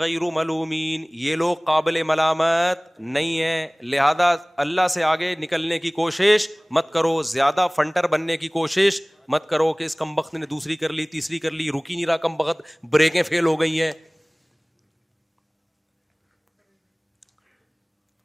غیر ملومین یہ لوگ قابل ملامت نہیں ہیں لہذا اللہ سے آگے نکلنے کی کوشش مت کرو زیادہ فنٹر بننے کی کوشش مت کرو کہ اس کم وقت نے دوسری کر کر لی لی تیسری رکی نہیں رہا کم وقت بریکیں فیل ہو گئی ہیں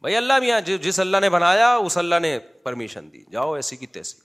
بھائی اللہ میاں جس اللہ نے بنایا اس اللہ نے پرمیشن دی جاؤ ایسی کی تیسی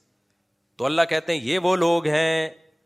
تو اللہ کہتے ہیں یہ وہ لوگ ہیں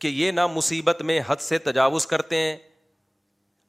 کہ یہ نہ مصیبت میں حد سے تجاوز کرتے ہیں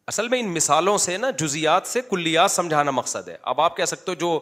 اصل میں ان مثالوں سے نا جزیات سے کلیات سمجھانا مقصد ہے اب آپ کہہ سکتے ہو جو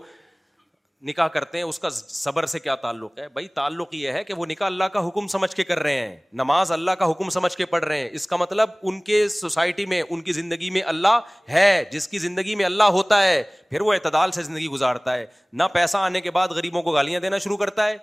نکاح کرتے ہیں اس کا صبر سے کیا تعلق ہے بھائی تعلق یہ ہے کہ وہ نکاح اللہ کا حکم سمجھ کے کر رہے ہیں نماز اللہ کا حکم سمجھ کے پڑھ رہے ہیں اس کا مطلب ان کے سوسائٹی میں ان کی زندگی میں اللہ ہے جس کی زندگی میں اللہ ہوتا ہے پھر وہ اعتدال سے زندگی گزارتا ہے نہ پیسہ آنے کے بعد غریبوں کو گالیاں دینا شروع کرتا ہے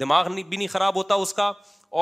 دماغ بھی نہیں خراب ہوتا اس کا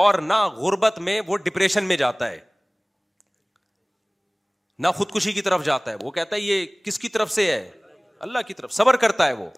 اور نہ غربت میں وہ ڈپریشن میں جاتا ہے نہ خودکشی کی طرف جاتا ہے وہ کہتا ہے یہ کس کی طرف سے ہے اللہ کی طرف صبر کرتا ہے وہ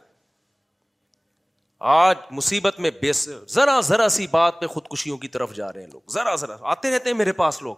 آج مصیبت میں بے ذرا ذرا سی بات پہ خودکشیوں کی طرف جا رہے ہیں لوگ ذرا ذرا آتے رہتے ہیں میرے پاس لوگ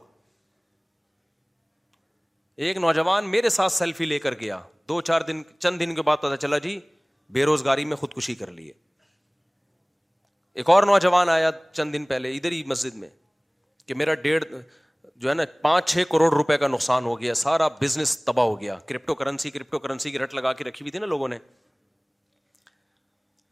ایک نوجوان میرے ساتھ سیلفی لے کر گیا دو چار دن چند دن کے بعد پتا چلا جی بے روزگاری میں خودکشی کر لیے ایک اور نوجوان آیا چند دن پہلے ادھر ہی مسجد میں کہ میرا ڈیڑھ جو ہے نا پانچ چھ کروڑ روپے کا نقصان ہو گیا سارا بزنس تباہ ہو گیا کرپٹو کرنسی کرپٹو کرنسی کی رٹ لگا کے رکھی ہوئی تھی نا لوگوں نے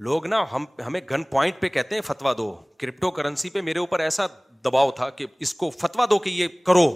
لوگ نا ہم ہمیں گن پوائنٹ پہ کہتے ہیں فتوا دو کرپٹو کرنسی پہ میرے اوپر ایسا دباؤ تھا کہ اس کو فتوا دو کہ یہ کرو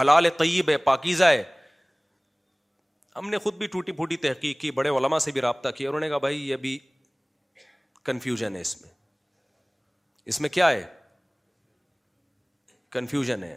حلال طیب ہے پاکیزہ ہے ہم نے خود بھی ٹوٹی پھوٹی تحقیق کی بڑے علما سے بھی رابطہ کیا انہوں نے کہا بھائی یہ بھی کنفیوژن ہے اس میں اس میں کیا ہے کنفیوژن ہے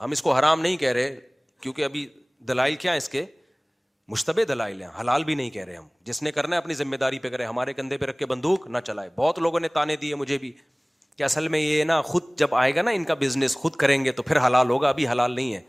ہم اس کو حرام نہیں کہہ رہے کیونکہ ابھی دلائل کیا اس کے مشتبہ دلائل ہیں حلال بھی نہیں کہہ رہے ہم جس نے کرنا ہے اپنی ذمہ داری پہ کرے ہمارے کندھے پہ رکھ کے بندوق نہ چلائے بہت لوگوں نے تانے دیے مجھے بھی کہ اصل میں یہ نا خود جب آئے گا نا ان کا بزنس خود کریں گے تو پھر حلال ہوگا ابھی حلال نہیں ہے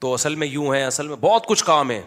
تو اصل میں یوں ہے اصل میں بہت کچھ کام ہے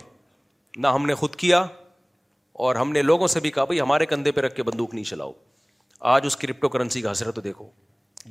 نہ ہم نے خود کیا اور ہم نے لوگوں سے بھی کہا بھائی ہمارے کندھے پہ رکھ کے بندوق نہیں چلاؤ آج اس کرپٹو کرنسی کا حسرت تو دیکھو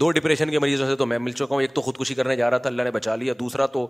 دو ڈپریشن کے مریضوں سے تو میں مل چکا ہوں ایک تو خودکشی کرنے جا رہا تھا اللہ نے بچا لیا دوسرا تو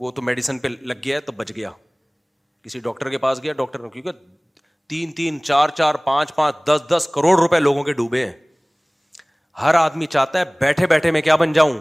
وہ تو میڈیسن پہ لگ گیا تو بچ گیا کسی ڈاکٹر کے پاس گیا ڈاکٹر نے کیونکہ تین تین چار چار پانچ پانچ دس دس کروڑ روپئے لوگوں کے ڈوبے ہیں ہر آدمی چاہتا ہے بیٹھے بیٹھے میں کیا بن جاؤں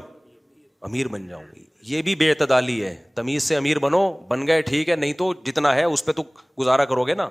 امیر بن جاؤں یہ بھی بے اعتدالی ہے تمیز سے امیر بنو بن گئے ٹھیک ہے نہیں تو جتنا ہے اس پہ تو گزارا کرو گے نا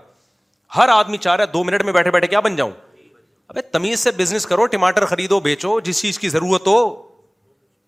ہر آدمی چاہ رہا ہے دو منٹ میں بیٹھے بیٹھے کیا بن جاؤں تمیز سے بزنس کرو ٹماٹر خریدو بیچو جس چیز کی ضرورت ہو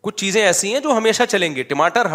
کچھ چیزیں ایسی ہیں جو ہمیشہ چلیں گے ٹماٹر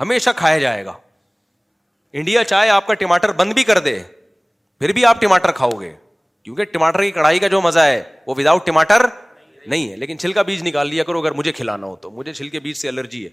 ہمیشہ کھایا جائے گا انڈیا چاہے آپ کا ٹماٹر بند بھی کر دے پھر بھی آپ ٹماٹر کھاؤ گے کیونکہ ٹماٹر کی کڑھائی کا جو مزہ ہے وہ وداؤٹ ٹماٹر نہیں ہے لیکن چھلکا بیج نکال لیا کرو اگر مجھے کھلانا ہو تو مجھے چھلکے بیج سے الرجی ہے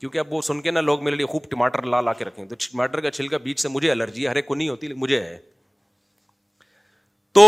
کیونکہ اب وہ سن کے نا لوگ میرے لیے خوب ٹماٹر لا لا کے رکھیں تو ٹماٹر کا چھلکا بیج سے مجھے الرجی ہے ہر ایک کو نہیں ہوتی مجھے ہے تو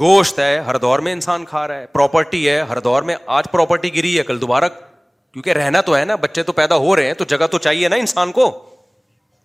گوشت ہے ہر دور میں انسان کھا رہا ہے پراپرٹی ہے ہر دور میں آج پراپرٹی گری ہے کل دوبارہ کیونکہ رہنا تو ہے نا بچے تو پیدا ہو رہے ہیں تو جگہ تو چاہیے نا انسان کو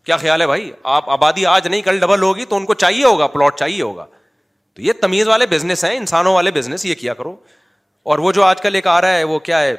کیا خیال ہے بھائی آپ آبادی آج نہیں کل ڈبل ہوگی تو ان کو چاہیے ہوگا پلاٹ چاہیے ہوگا تو یہ تمیز والے بزنس ہیں انسانوں والے بزنس یہ کیا کرو اور وہ جو آج کل ایک آ رہا ہے وہ کیا ہے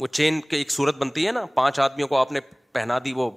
وہ چین کے ایک صورت بنتی ہے نا پانچ آدمیوں کو آپ نے پہنا دی وہ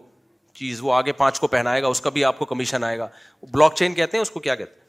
چیز وہ آگے پانچ کو پہنائے گا اس کا بھی آپ کو کمیشن آئے گا بلاک چین کہتے ہیں اس کو کیا کہتے ہیں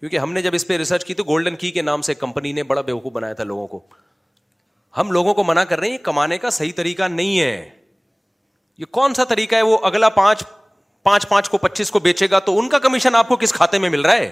کیونکہ ہم نے جب اس پہ ریسرچ کی تو گولڈن کی کے نام سے کمپنی نے بڑا بیوقوف بنایا تھا لوگوں کو ہم لوگوں کو منع کر رہے ہیں یہ کمانے کا صحیح طریقہ نہیں ہے یہ کون سا طریقہ ہے وہ اگلا پانچ پانچ پانچ کو پچیس کو بیچے گا تو ان کا کمیشن آپ کو کس کھاتے میں مل رہا ہے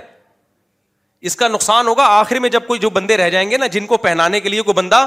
اس کا نقصان ہوگا آخر میں جب کوئی جو بندے رہ جائیں گے نا جن کو پہنانے کے لیے کوئی بندہ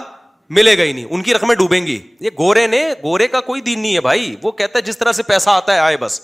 ملے گا ہی نہیں ان کی رقمیں ڈوبیں گی یہ گورے نے گورے کا کوئی دین نہیں ہے بھائی وہ کہتا ہے جس طرح سے پیسہ آتا ہے آئے بس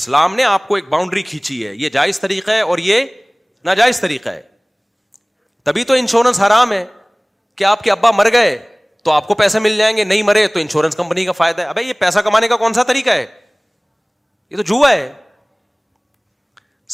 اسلام نے آپ کو ایک باؤنڈری کھینچی ہے یہ جائز طریقہ ہے اور یہ ناجائز طریقہ ہے تبھی تو انشورنس حرام ہے کہ آپ کے ابا مر گئے تو آپ کو پیسے مل جائیں گے نہیں مرے تو انشورنس کمپنی کا فائدہ ہے ابھی یہ پیسہ کمانے کا کون سا طریقہ ہے یہ تو جوا ہے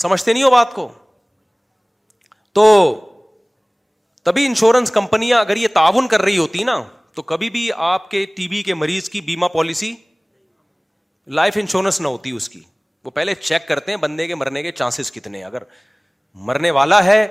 سمجھتے نہیں ہو بات کو تو تبھی انشورنس کمپنیاں اگر یہ تعاون کر رہی ہوتی نا تو کبھی بھی آپ کے ٹی بی کے مریض کی بیما پالیسی لائف انشورنس نہ ہوتی اس کی وہ پہلے چیک کرتے ہیں بندے کے مرنے کے چانسز کتنے ہیں اگر مرنے والا ہے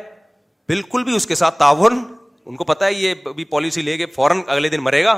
بالکل بھی اس کے ساتھ تعاون ان کو پتا ہے یہ بھی پالیسی لے کے فوراً اگلے دن مرے گا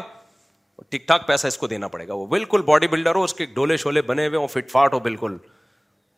ٹھیک ٹھاک پیسہ اس کو دینا پڑے گا وہ بالکل باڈی بلڈر ہو اس کے ڈولے شولے بنے ہوئے ہوں فٹ فاٹ ہو بالکل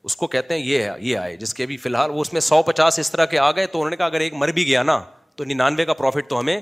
اس کو کہتے ہیں یہ ہے یہ آئے جس کے بھی فی الحال وہ اس میں سو پچاس اس طرح کے آ گئے تو انہوں نے کہا اگر ایک مر بھی گیا نا تو ننانوے کا پروفٹ تو ہمیں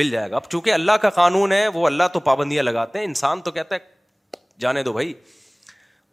مل جائے گا اب چونکہ اللہ کا قانون ہے وہ اللہ تو پابندیاں لگاتے ہیں انسان تو کہتا ہے جانے دو بھائی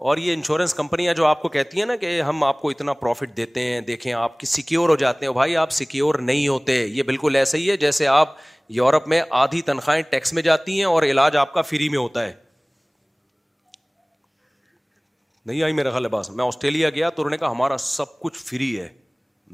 اور یہ انشورنس کمپنیاں جو آپ کو کہتی ہیں نا کہ ہم آپ کو اتنا پروفٹ دیتے ہیں دیکھیں آپ کی سیکیور ہو جاتے ہیں بھائی آپ سیکیور نہیں ہوتے یہ بالکل ایسا ہی ہے جیسے آپ یورپ میں آدھی تنخواہیں ٹیکس میں جاتی ہیں اور علاج آپ کا فری میں ہوتا ہے نہیں آئی میرا خیال لباس میں آسٹریلیا گیا تو انہوں نے کہا ہمارا سب کچھ فری ہے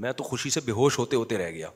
میں تو خوشی سے بے ہوش ہوتے ہوتے رہ گیا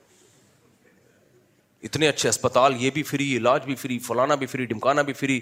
اتنے اچھے اسپتال یہ بھی فری علاج بھی فری فلانا بھی فری ڈمکانا بھی فری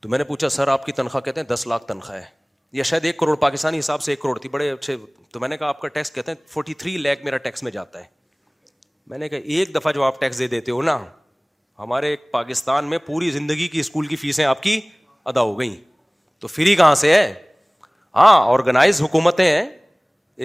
تو میں نے پوچھا سر آپ کی تنخواہ کہتے ہیں دس لاکھ تنخواہ ہے یا شاید ایک کروڑ پاکستانی حساب سے ایک کروڑ تھی بڑے اچھے تو میں نے کہا آپ کا ٹیکس کہتے ہیں فورٹی تھری لیک میرا ٹیکس میں جاتا ہے میں نے کہا ایک دفعہ جو آپ ٹیکس دے دیتے ہو نا ہمارے پاکستان میں پوری زندگی کی اسکول کی فیسیں آپ کی ادا ہو گئیں تو فری کہاں سے ہے ہاں آرگنائز حکومتیں ہیں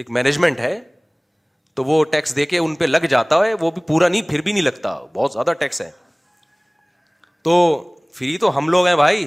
ایک مینجمنٹ ہے تو وہ ٹیکس دے کے ان پہ لگ جاتا ہے وہ بھی پورا نہیں پھر بھی نہیں لگتا بہت زیادہ ٹیکس ہے تو فری تو ہم لوگ ہیں بھائی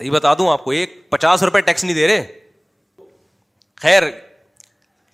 صحیح بتا دوں آپ کو ایک پچاس روپئے ٹیکس نہیں دے رہے خیر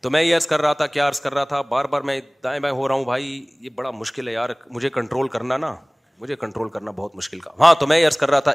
تو میں یہ عرض کر رہا تھا کیا عرض کر رہا تھا بار بار میں دائیں بائیں ہو رہا ہوں بھائی یہ بڑا مشکل ہے یار مجھے کنٹرول کرنا نا مجھے کنٹرول کرنا بہت مشکل کا ہاں تو میں یہ عرض کر رہا تھا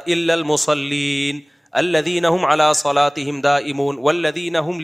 الدین اللہ صلاحم دا امون ولدین ہم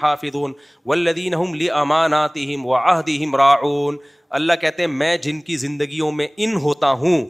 حافظون ولدین اللہ کہتے ہیں میں جن کی زندگیوں میں ان ہوتا ہوں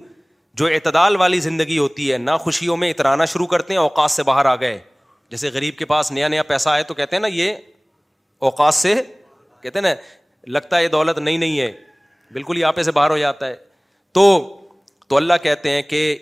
جو اعتدال والی زندگی ہوتی ہے نہ خوشیوں میں اترانا شروع کرتے ہیں اوقات سے باہر آ گئے جیسے غریب کے پاس نیا نیا پیسہ آئے تو کہتے ہیں نا یہ اوقات سے کہتے ہیں نا لگتا ہے دولت نہیں نہیں ہے بالکل ہی آپے سے باہر ہو جاتا ہے تو تو اللہ کہتے ہیں کہ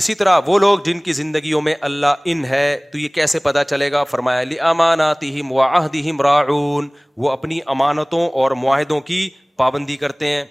اسی طرح وہ لوگ جن کی زندگیوں میں اللہ ان ہے تو یہ کیسے پتا چلے گا فرمایا امانات راؤن وہ اپنی امانتوں اور معاہدوں کی پابندی کرتے ہیں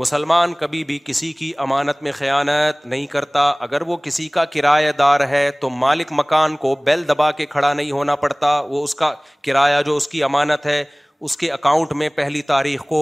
مسلمان کبھی بھی کسی کی امانت میں خیانت نہیں کرتا اگر وہ کسی کا کرایہ دار ہے تو مالک مکان کو بیل دبا کے کھڑا نہیں ہونا پڑتا وہ اس کا کرایہ جو اس کی امانت ہے اس کے اکاؤنٹ میں پہلی تاریخ کو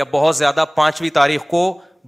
یا بہت زیادہ پانچویں تاریخ کو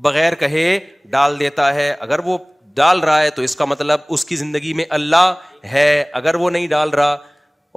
بغیر کہے ڈال دیتا ہے اگر وہ ڈال رہا ہے تو اس کا مطلب اس کی زندگی میں اللہ ہے اگر وہ نہیں ڈال رہا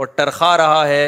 اور ٹرخا رہا ہے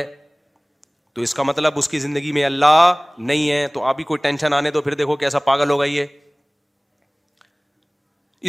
تو اس کا مطلب اس کی زندگی میں اللہ نہیں ہے تو آپ ہی کوئی ٹینشن آنے تو پھر دیکھو کیسا پاگل ہوگا یہ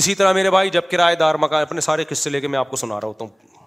اسی طرح میرے بھائی جب کرایہ دار مکان اپنے سارے قصے لے کے میں آپ کو سنا رہا ہوتا ہوں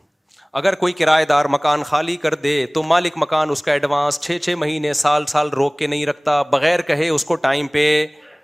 اگر کوئی کرایہ دار مکان خالی کر دے تو مالک مکان اس کا ایڈوانس چھ چھ مہینے سال سال روک کے نہیں رکھتا بغیر کہے اس کو ٹائم پہ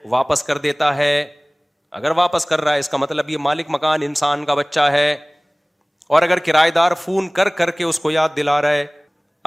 واپس کر دیتا ہے اگر واپس کر رہا ہے اس کا مطلب یہ مالک مکان انسان کا بچہ ہے اور اگر کرایہ دار فون کر کر کے اس کو یاد دلا رہا ہے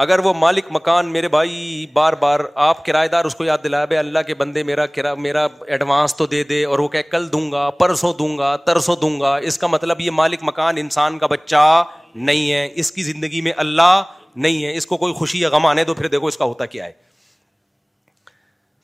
اگر وہ مالک مکان میرے بھائی بار بار آپ کرایہ دار اس کو یاد دلایا بھائی اللہ کے بندے میرا کرا میرا ایڈوانس تو دے دے اور وہ کہ کل دوں گا پرسوں دوں گا ترسوں دوں گا اس کا مطلب یہ مالک مکان انسان کا بچہ نہیں ہے اس کی زندگی میں اللہ نہیں ہے اس کو کوئی خوشی یا غم آنے دو پھر دیکھو اس کا ہوتا کیا ہے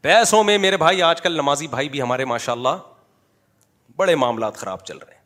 پیسوں میں میرے بھائی آج کل نمازی بھائی بھی ہمارے ماشاء اللہ بڑے معاملات خراب چل رہے ہیں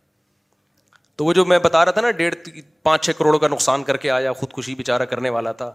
تو وہ جو میں بتا رہا تھا نا ڈیڑھ پانچ چھ کروڑ کا نقصان کر کے آیا خود کشی کرنے والا تھا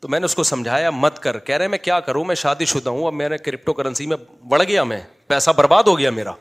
تو میں نے اس کو سمجھایا مت کر کہہ رہے میں کیا کروں میں شادی شدہ ہوں اب میں نے کرپٹو کرنسی میں بڑھ گیا میں پیسہ برباد ہو گیا میرا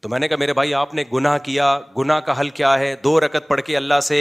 تو میں نے کہا میرے بھائی آپ نے گناہ کیا گناہ کا حل کیا ہے دو رکت پڑھ کے اللہ سے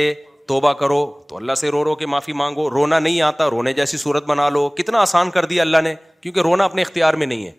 توبہ کرو تو اللہ سے رو رو کے معافی مانگو رونا نہیں آتا رونے جیسی صورت بنا لو کتنا آسان کر دیا اللہ نے کیونکہ رونا اپنے اختیار میں نہیں ہے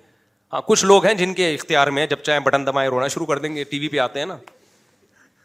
ہاں کچھ لوگ ہیں جن کے اختیار میں جب چاہے بٹن دبائیں رونا شروع کر دیں گے ٹی وی پہ آتے ہیں نا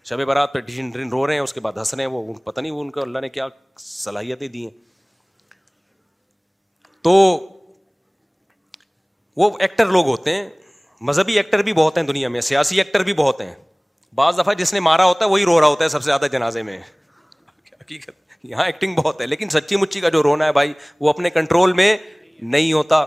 شب برات پہ ڈھین ڈن رو رہے ہیں اس کے بعد ہنس رہے ہیں وہ پتہ نہیں وہ ان کو اللہ نے کیا صلاحیتیں دی ہیں تو وہ ایکٹر لوگ ہوتے ہیں مذہبی ایکٹر بھی بہت ہیں دنیا میں سیاسی ایکٹر بھی بہت ہیں بعض دفعہ جس نے مارا ہوتا ہے وہی رو رہا ہوتا ہے سب سے زیادہ جنازے میں حقیقت یہاں ایکٹنگ بہت ہے لیکن سچی مچی کا جو رونا ہے بھائی وہ اپنے کنٹرول میں نہیں ہوتا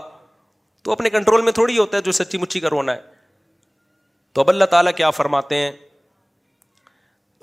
تو اپنے کنٹرول میں تھوڑی ہوتا ہے جو سچی مچی کا رونا ہے تو اب اللہ تعالیٰ کیا فرماتے ہیں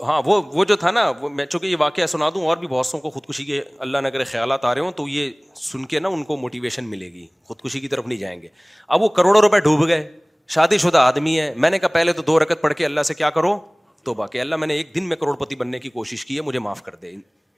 ہاں وہ وہ جو تھا نا وہ میں چونکہ یہ واقعہ سنا دوں اور بھی بہت سو کو خودکشی کے اللہ خیالات آ رہے ہوں تو یہ سن کے نا ان کو موٹیویشن ملے گی خودکشی کی طرف نہیں جائیں گے اب وہ کروڑوں روپے ڈوب گئے شادی شدہ آدمی ہے میں نے کہا پہلے تو دو رکت پڑھ کے اللہ سے کیا کرو تو باقی اللہ میں نے ایک دن میں کروڑ پتی بننے کی کوشش کی ہے مجھے معاف کر دے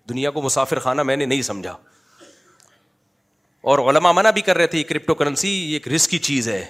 دنیا کو مسافر خانہ میں نے نہیں سمجھا اور علما منع بھی کر رہے تھے کرپٹو کرنسی ایک ایک رسکی چیز ہے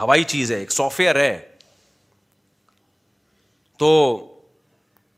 ہوائی چیز ہے ایک سافٹ ویئر ہے تو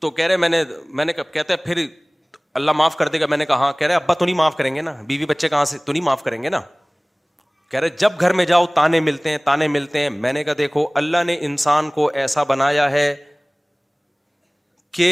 تو کہہ رہے میں نے میں نے کہتے پھر اللہ معاف کر دے گا میں نے کہا ہاں، کہہ رہے ابا تو نہیں معاف کریں گے نا نا بیوی بچے کہاں سے تو نہیں معاف کریں گے کہہ رہے جب گھر میں جاؤ تانے ملتے ہیں تانے ملتے ہیں میں نے کہا دیکھو اللہ نے انسان کو ایسا بنایا ہے کہ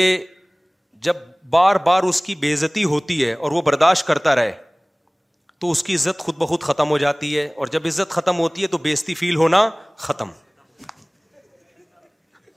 جب بار بار اس کی بےزتی ہوتی ہے اور وہ برداشت کرتا رہے تو اس کی عزت خود بخود ختم ہو جاتی ہے اور جب عزت ختم ہوتی ہے تو بےزتی فیل ہونا ختم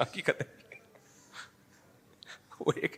حقیقت ایک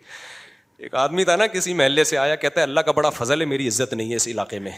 ایک آدمی تھا نا کسی محلے سے آیا کہتا ہے اللہ کا بڑا فضل ہے میری عزت نہیں ہے اس علاقے میں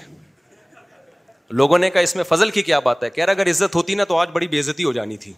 لوگوں نے کہا اس میں فضل کی کیا بات ہے کہہ رہا اگر عزت ہوتی نا تو آج بڑی بےزتی ہو جانی تھی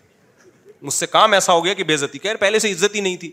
مجھ سے کام ایسا ہو گیا کہ بےزتی کہہ رہے پہلے سے عزت ہی نہیں تھی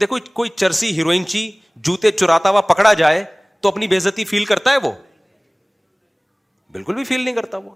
دیکھو کوئی چرسی ہیروئنچی جوتے چراتا ہوا پکڑا جائے تو اپنی بےزتی فیل کرتا ہے وہ بالکل بھی فیل نہیں کرتا وہ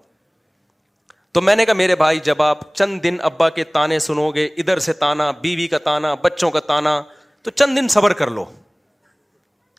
تو میں نے کہا میرے بھائی جب آپ چند دن ابا کے تانے سنو گے ادھر سے تانا بیوی کا تانا بچوں کا تانا تو چند دن صبر کر لو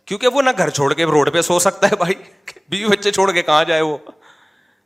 کیونکہ وہ نہ گھر چھوڑ کے روڈ پہ سو سکتا ہے بھائی بیوی بچے چھوڑ کے کہاں جائے وہ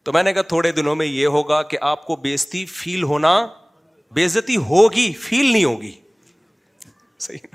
تو میں نے کہا تھوڑے دنوں میں یہ ہوگا کہ آپ کو بےزتی فیل ہونا بےزتی ہوگی فیل نہیں ہوگی صحیح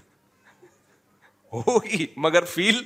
ہوگی مگر فیل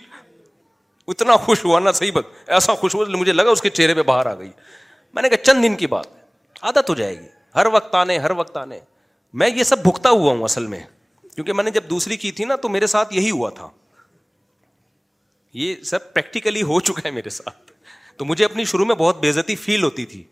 اتنا خوش ہوا نا صحیح بات ایسا خوش ہوا مجھے لگا اس کے چہرے پہ باہر آ گئی میں نے کہا چند دن کی بات عادت ہو جائے گی ہر وقت آنے ہر وقت آنے میں یہ سب بھگتا ہوا ہوں اصل میں کیونکہ میں نے جب دوسری کی تھی نا تو میرے ساتھ یہی ہوا تھا یہ سب پریکٹیکلی ہو چکا ہے میرے ساتھ تو مجھے اپنی شروع میں بہت بےزتی فیل ہوتی تھی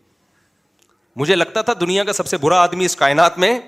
مجھے لگتا تھا دنیا کا سب سے برا آدمی اس کائنات میں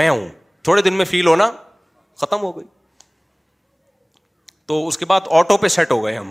میں ہوں تھوڑے دن میں فیل ہونا ختم ہو گئی تو اس کے بعد آٹو پہ سیٹ ہو گئے ہم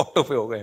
آٹو پہ ہو گئے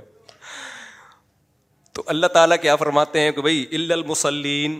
تو اللہ تعالیٰ کیا فرماتے ہیں کہ بھائی المسلین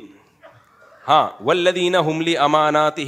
ہاں ولدین امانات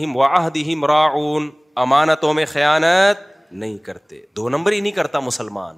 امانتوں میں خیانت نہیں کرتے دو نمبر ہی نہیں کرتا مسلمان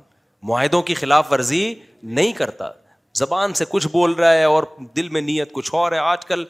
معاہدوں کی خلاف ورزی نہیں کرتا زبان سے کچھ بول رہا ہے اور دل میں نیت کچھ اور ہے آج کل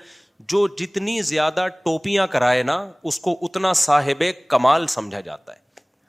جو جتنی زیادہ ٹوپیاں کرائے نا اس کو اتنا صاحب کمال سمجھا جاتا ہے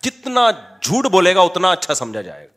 جتنا جھوٹ بولے گا اتنا اچھا سمجھا جائے گا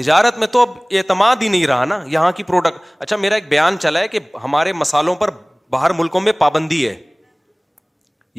تجارت میں تو اب اعتماد ہی نہیں رہا نا یہاں کی پروڈکٹ اچھا میرا ایک بیان چلا ہے کہ ہمارے مسالوں پر باہر ملکوں میں پابندی ہے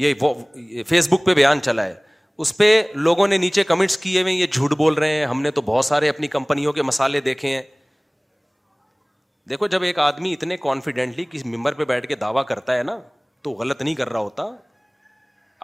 یہ فیس بک پہ بیان چلا ہے اس پہ لوگوں نے نیچے کمنٹس کیے ہوئے یہ جھوٹ بول رہے ہیں ہم نے تو بہت سارے اپنی کمپنیوں کے مسالے دیکھے ہیں دیکھو جب ایک آدمی اتنے کانفیڈینٹلی کسی ممبر پہ بیٹھ کے دعویٰ کرتا ہے نا تو غلط نہیں کر رہا ہوتا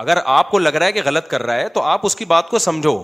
اگر آپ کو لگ رہا ہے کہ غلط کر رہا ہے تو آپ اس کی بات کو سمجھو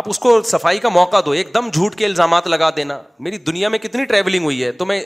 آپ اس کو صفائی کا موقع دو ایک دم جھوٹ کے الزامات لگا دینا میری دنیا میں کتنی ٹریولنگ ہوئی ہے تو میں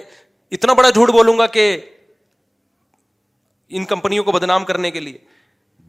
اتنا بڑا جھوٹ بولوں گا کہ ان کمپنیوں کو بدنام کرنے کے لیے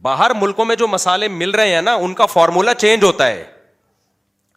باہر ملکوں میں جو مسالے مل رہے ہیں نا ان کا فارمولا چینج ہوتا ہے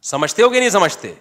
سمجھتے ہو کہ نہیں سمجھتے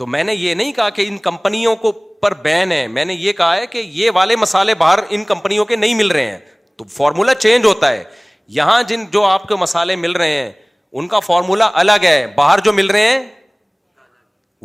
تو میں نے یہ نہیں کہا کہ ان کمپنیوں کو پر بین ہے میں نے یہ کہا ہے کہ یہ والے مسالے باہر ان کمپنیوں کے نہیں مل رہے ہیں تو فارمولا چینج ہوتا ہے یہاں جن جو آپ کے مسالے مل رہے ہیں ان کا فارمولا الگ ہے باہر جو مل رہے ہیں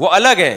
وہ الگ ہے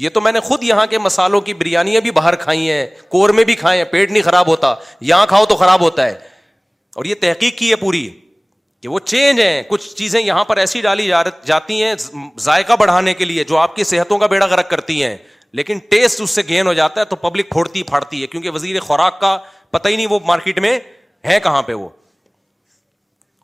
یہ تو میں نے خود یہاں کے مسالوں کی بریانیاں بھی باہر کھائی ہیں کور میں بھی کھائے ہیں پیٹ نہیں خراب ہوتا یہاں کھاؤ تو خراب ہوتا ہے اور یہ تحقیق کی ہے پوری کہ وہ چینج ہیں کچھ چیزیں یہاں پر ایسی ڈالی جاتی ہیں ذائقہ بڑھانے کے لیے جو آپ کی صحتوں کا بیڑا غرق کرتی ہیں لیکن ٹیسٹ اس سے گین ہو جاتا ہے تو پبلک پھوڑتی پھاڑتی ہے کیونکہ وزیر خوراک کا پتہ ہی نہیں وہ مارکیٹ میں ہے کہاں پہ وہ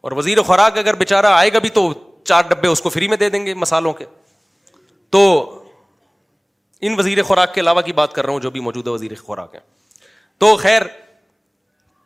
اور وزیر خوراک اگر بےچارا آئے گا بھی تو چار ڈبے اس کو فری میں دے دیں گے مسالوں کے تو ان وزیر خوراک کے علاوہ کی بات کر رہا ہوں جو بھی موجودہ وزیر خوراک ہے تو خیر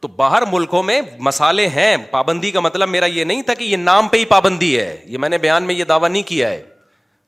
تو باہر ملکوں میں مسالے ہیں پابندی کا مطلب میرا یہ نہیں تھا کہ یہ نام پہ ہی پابندی ہے یہ میں نے بیان میں یہ دعویٰ نہیں کیا ہے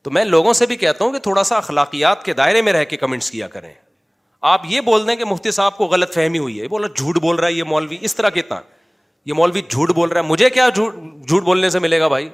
تو میں لوگوں سے بھی کہتا ہوں کہ تھوڑا سا اخلاقیات کے دائرے میں رہ کے کمنٹس کیا کریں آپ یہ بول دیں کہ مفتی صاحب کو غلط فہمی ہوئی ہے بولا جھوٹ بول رہا ہے یہ مولوی اس طرح کتنا یہ مولوی جھوٹ بول رہا ہے مجھے کیا جھوٹ بولنے سے ملے گا بھائی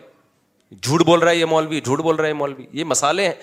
جھوٹ بول رہا ہے یہ مولوی جھوٹ بول رہا ہے مولوی یہ مسالے ہیں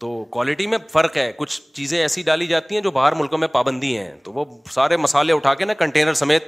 تو کوالٹی میں فرق ہے کچھ چیزیں ایسی ڈالی جاتی ہیں جو باہر ملکوں میں پابندی ہیں تو وہ سارے مسالے اٹھا کے نا کنٹینر سمیت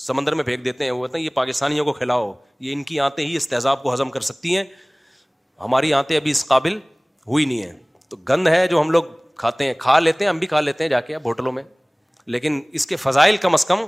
سمندر میں پھینک دیتے ہیں وہ کہتے ہیں یہ پاکستانیوں کو کھلاؤ یہ ان کی آنتیں ہی اس تہذاب کو ہضم کر سکتی ہیں ہماری آنتیں ابھی اس قابل ہوئی نہیں ہیں تو گند ہے جو ہم لوگ کھاتے ہیں کھا لیتے ہیں ہم بھی کھا لیتے ہیں جا کے اب ہوٹلوں میں لیکن اس کے فضائل کم از کم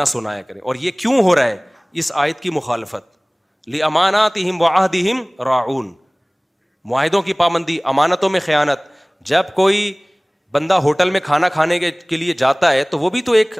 نہ سنایا کریں اور یہ کیوں ہو رہا ہے اس آیت کی مخالفت لی امانات ہم وعدہ راعون معاہدوں کی پابندی امانتوں میں خیانت جب کوئی بندہ ہوٹل میں کھانا کھانے کے لیے جاتا ہے تو وہ بھی تو ایک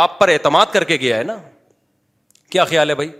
آپ پر اعتماد کر کے گیا ہے نا کیا خیال ہے بھائی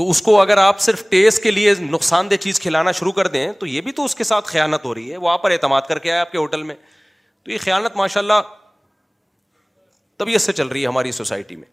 تو اس کو اگر آپ صرف ٹیسٹ کے لیے نقصان دہ چیز کھلانا شروع کر دیں تو یہ بھی تو اس کے ساتھ خیانت ہو رہی ہے وہ آپ پر اعتماد کر کے آیا آپ کے ہوٹل میں تو یہ خیانت ماشاء اللہ طبیعت سے چل رہی ہے ہماری سوسائٹی میں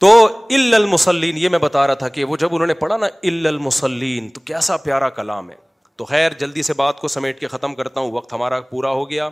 تو المسلین یہ میں بتا رہا تھا کہ وہ جب انہوں نے پڑھا نا ال المسلین تو کیسا پیارا کلام ہے تو خیر جلدی سے بات کو سمیٹ کے ختم کرتا ہوں وقت ہمارا پورا ہو گیا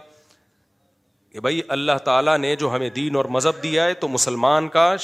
کہ بھائی اللہ تعالیٰ نے جو ہمیں دین اور مذہب دیا ہے تو مسلمان کا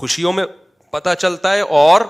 خوشیوں میں پتہ چلتا ہے اور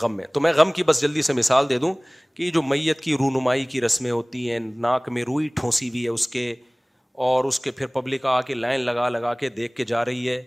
غم میں تو میں غم کی بس جلدی سے مثال دے دوں کہ جو میت کی رونمائی کی رسمیں ہوتی ہیں ناک میں روئی ٹھونسی ہوئی ہے اس کے اور اس کے پھر پبلک آ کے لائن لگا لگا کے دیکھ کے جا رہی ہے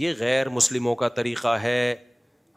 یہ غیر مسلموں کا طریقہ ہے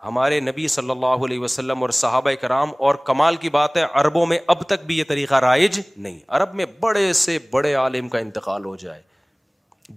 ہمارے نبی صلی اللہ علیہ وسلم اور صحابہ کرام اور کمال کی بات ہے عربوں میں اب تک بھی یہ طریقہ رائج نہیں عرب میں بڑے سے بڑے عالم کا انتقال ہو جائے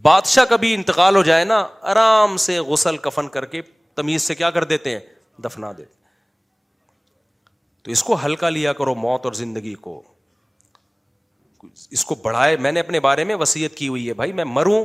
بادشاہ کا بھی انتقال ہو جائے نا آرام سے غسل کفن کر کے تمیز سے کیا کر دیتے ہیں دفنا دے تو اس کو ہلکا لیا کرو موت اور زندگی کو اس کو بڑھائے میں نے اپنے بارے میں وسیعت کی ہوئی ہے بھائی میں مروں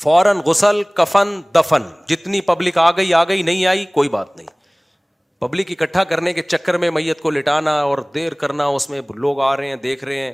فوراً غسل کفن دفن جتنی پبلک آ گئی آ گئی نہیں آئی کوئی بات نہیں پبلک اکٹھا کرنے کے چکر میں میت کو لٹانا اور دیر کرنا اس میں لوگ آ رہے ہیں دیکھ رہے ہیں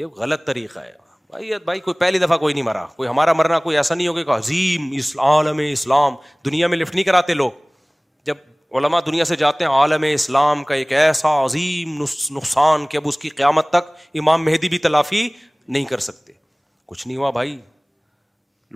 یہ غلط طریقہ ہے بھائی بھائی کوئی پہلی دفعہ کوئی نہیں مرا کوئی ہمارا مرنا کوئی ایسا نہیں ہوگا کہ عظیم عالم اسلام دنیا میں لفٹ نہیں کراتے لوگ جب علما دنیا سے جاتے ہیں عالم اسلام کا ایک ایسا عظیم نقصان کہ اب اس کی قیامت تک امام مہدی بھی تلافی نہیں کر سکتے کچھ نہیں ہوا بھائی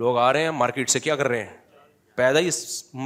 لوگ آ رہے ہیں مارکیٹ سے کیا کر رہے ہیں پیدا ہی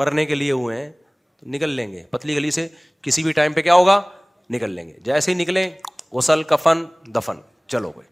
مرنے کے لیے ہوئے ہیں تو نکل لیں گے پتلی گلی سے کسی بھی ٹائم پہ کیا ہوگا نکل لیں گے جیسے ہی نکلیں غسل کفن دفن چلو بھائی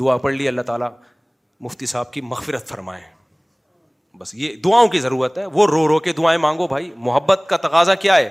دعا پڑھ لی اللہ تعالیٰ مفتی صاحب کی مغفرت فرمائیں بس یہ دعاؤں کی ضرورت ہے وہ رو رو کے دعائیں مانگو بھائی محبت کا تقاضا کیا ہے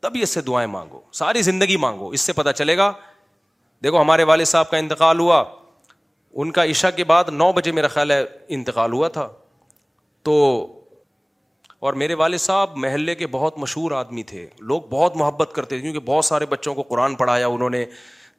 تبھی اس سے دعائیں مانگو ساری زندگی مانگو اس سے پتہ چلے گا دیکھو ہمارے والد صاحب کا انتقال ہوا ان کا عشاء کے بعد نو بجے میرا خیال ہے انتقال ہوا تھا تو اور میرے والد صاحب محلے کے بہت مشہور آدمی تھے لوگ بہت محبت کرتے تھے کیونکہ بہت سارے بچوں کو قرآن پڑھایا انہوں نے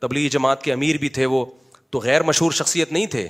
تبلیغی جماعت کے امیر بھی تھے وہ تو غیر مشہور شخصیت نہیں تھے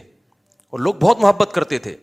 اور لوگ بہت محبت کرتے تھے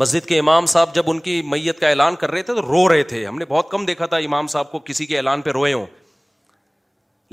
مسجد کے امام صاحب جب ان کی میت کا اعلان کر رہے تھے تو رو رہے تھے ہم نے بہت کم دیکھا تھا امام صاحب کو کسی کے اعلان پہ روئے ہوں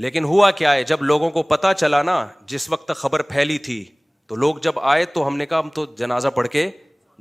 لیکن ہوا کیا ہے جب لوگوں کو پتہ چلا نا جس وقت خبر پھیلی تھی تو لوگ جب آئے تو ہم نے کہا ہم تو جنازہ پڑھ کے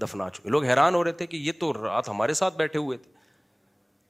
دفنا چکے لوگ حیران ہو رہے تھے کہ یہ تو رات ہمارے ساتھ بیٹھے ہوئے تھے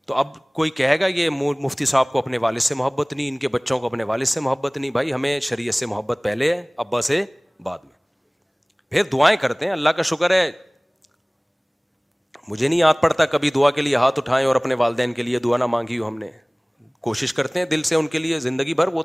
تو اب کوئی کہے گا یہ مفتی صاحب کو اپنے والد سے محبت نہیں ان کے بچوں کو اپنے والد سے محبت نہیں بھائی ہمیں شریعت سے محبت پہلے ہے ابا سے بعد میں پھر دعائیں کرتے ہیں اللہ کا شکر ہے مجھے نہیں یاد پڑتا کبھی دعا کے لیے ہاتھ اٹھائیں اور اپنے والدین کے لیے دعا نہ مانگی ہو ہم نے کوشش کرتے ہیں دل سے ان کے لیے زندگی بھر وہ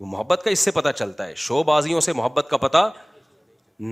محبت کا اس سے پتہ چلتا ہے شو بازیوں سے محبت کا پتہ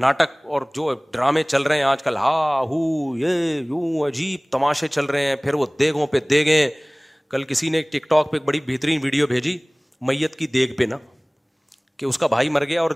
ناٹک اور جو ڈرامے چل رہے ہیں آج کل ہا ہو یہ یوں عجیب تماشے چل رہے ہیں پھر وہ دیگوں پہ دے گئے کل کسی نے ٹک ٹاک پہ ایک بڑی بہترین ویڈیو بھیجی میت کی دیگ پہ نا کہ اس کا بھائی مر گیا اور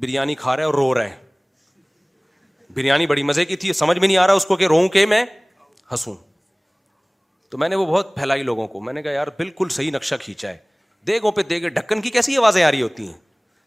بریانی کھا رہا ہے اور رو رہا ہے بریانی بڑی مزے کی تھی سمجھ میں نہیں آ رہا اس کو کہ رو کہ میں ہنسوں تو میں نے وہ بہت پھیلائی لوگوں کو میں نے کہا یار بالکل صحیح نقشہ کھینچا ہے دیگوں پہ دیگے ڈھکن کی کیسی آوازیں آ رہی ہوتی ہیں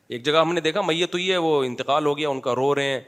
ایک جگہ ہم نے دیکھا میت تو یہ وہ انتقال ہو گیا ان کا رو رہے ہیں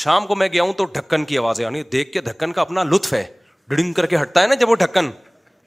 شام کو میں گیا ہوں تو ڈھکن کی آوازیں دیکھ کے ڈھکن کا اپنا لطف ہے ڈڑنگ کر کے ہٹتا ہے نا جب وہ ڈھکن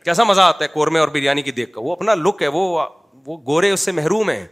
کیسا مزہ آتا ہے قورمے اور بریانی کی دیکھ کر وہ اپنا لک ہے وہ وہ گورے اس سے محروم ہے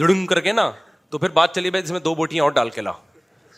دڑنگ کر کے نا تو پھر بات چلی بھائی جس میں دو بوٹیاں اور ڈال کے لا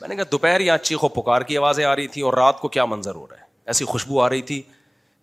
میں نے کہا دوپہر یہاں چیخو پکار کی آوازیں آ رہی تھیں اور رات کو کیا منظر ہو رہا ہے ایسی خوشبو آ رہی تھی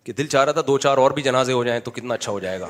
کہ دل چاہ رہا تھا دو چار اور بھی جنازے ہو جائیں تو کتنا اچھا ہو جائے گا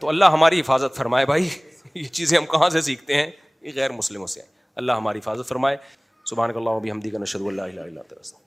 تو اللہ ہماری حفاظت فرمائے بھائی یہ چیزیں ہم کہاں سے سیکھتے ہیں یہ غیر مسلموں سے اللہ ہماری حفاظت فرمائے صبح اللہ بھی حمدی کا نشر اللہ تسم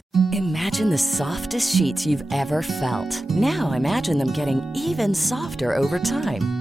Imagine the softest sheets you've ever felt. Now imagine them getting even softer over time.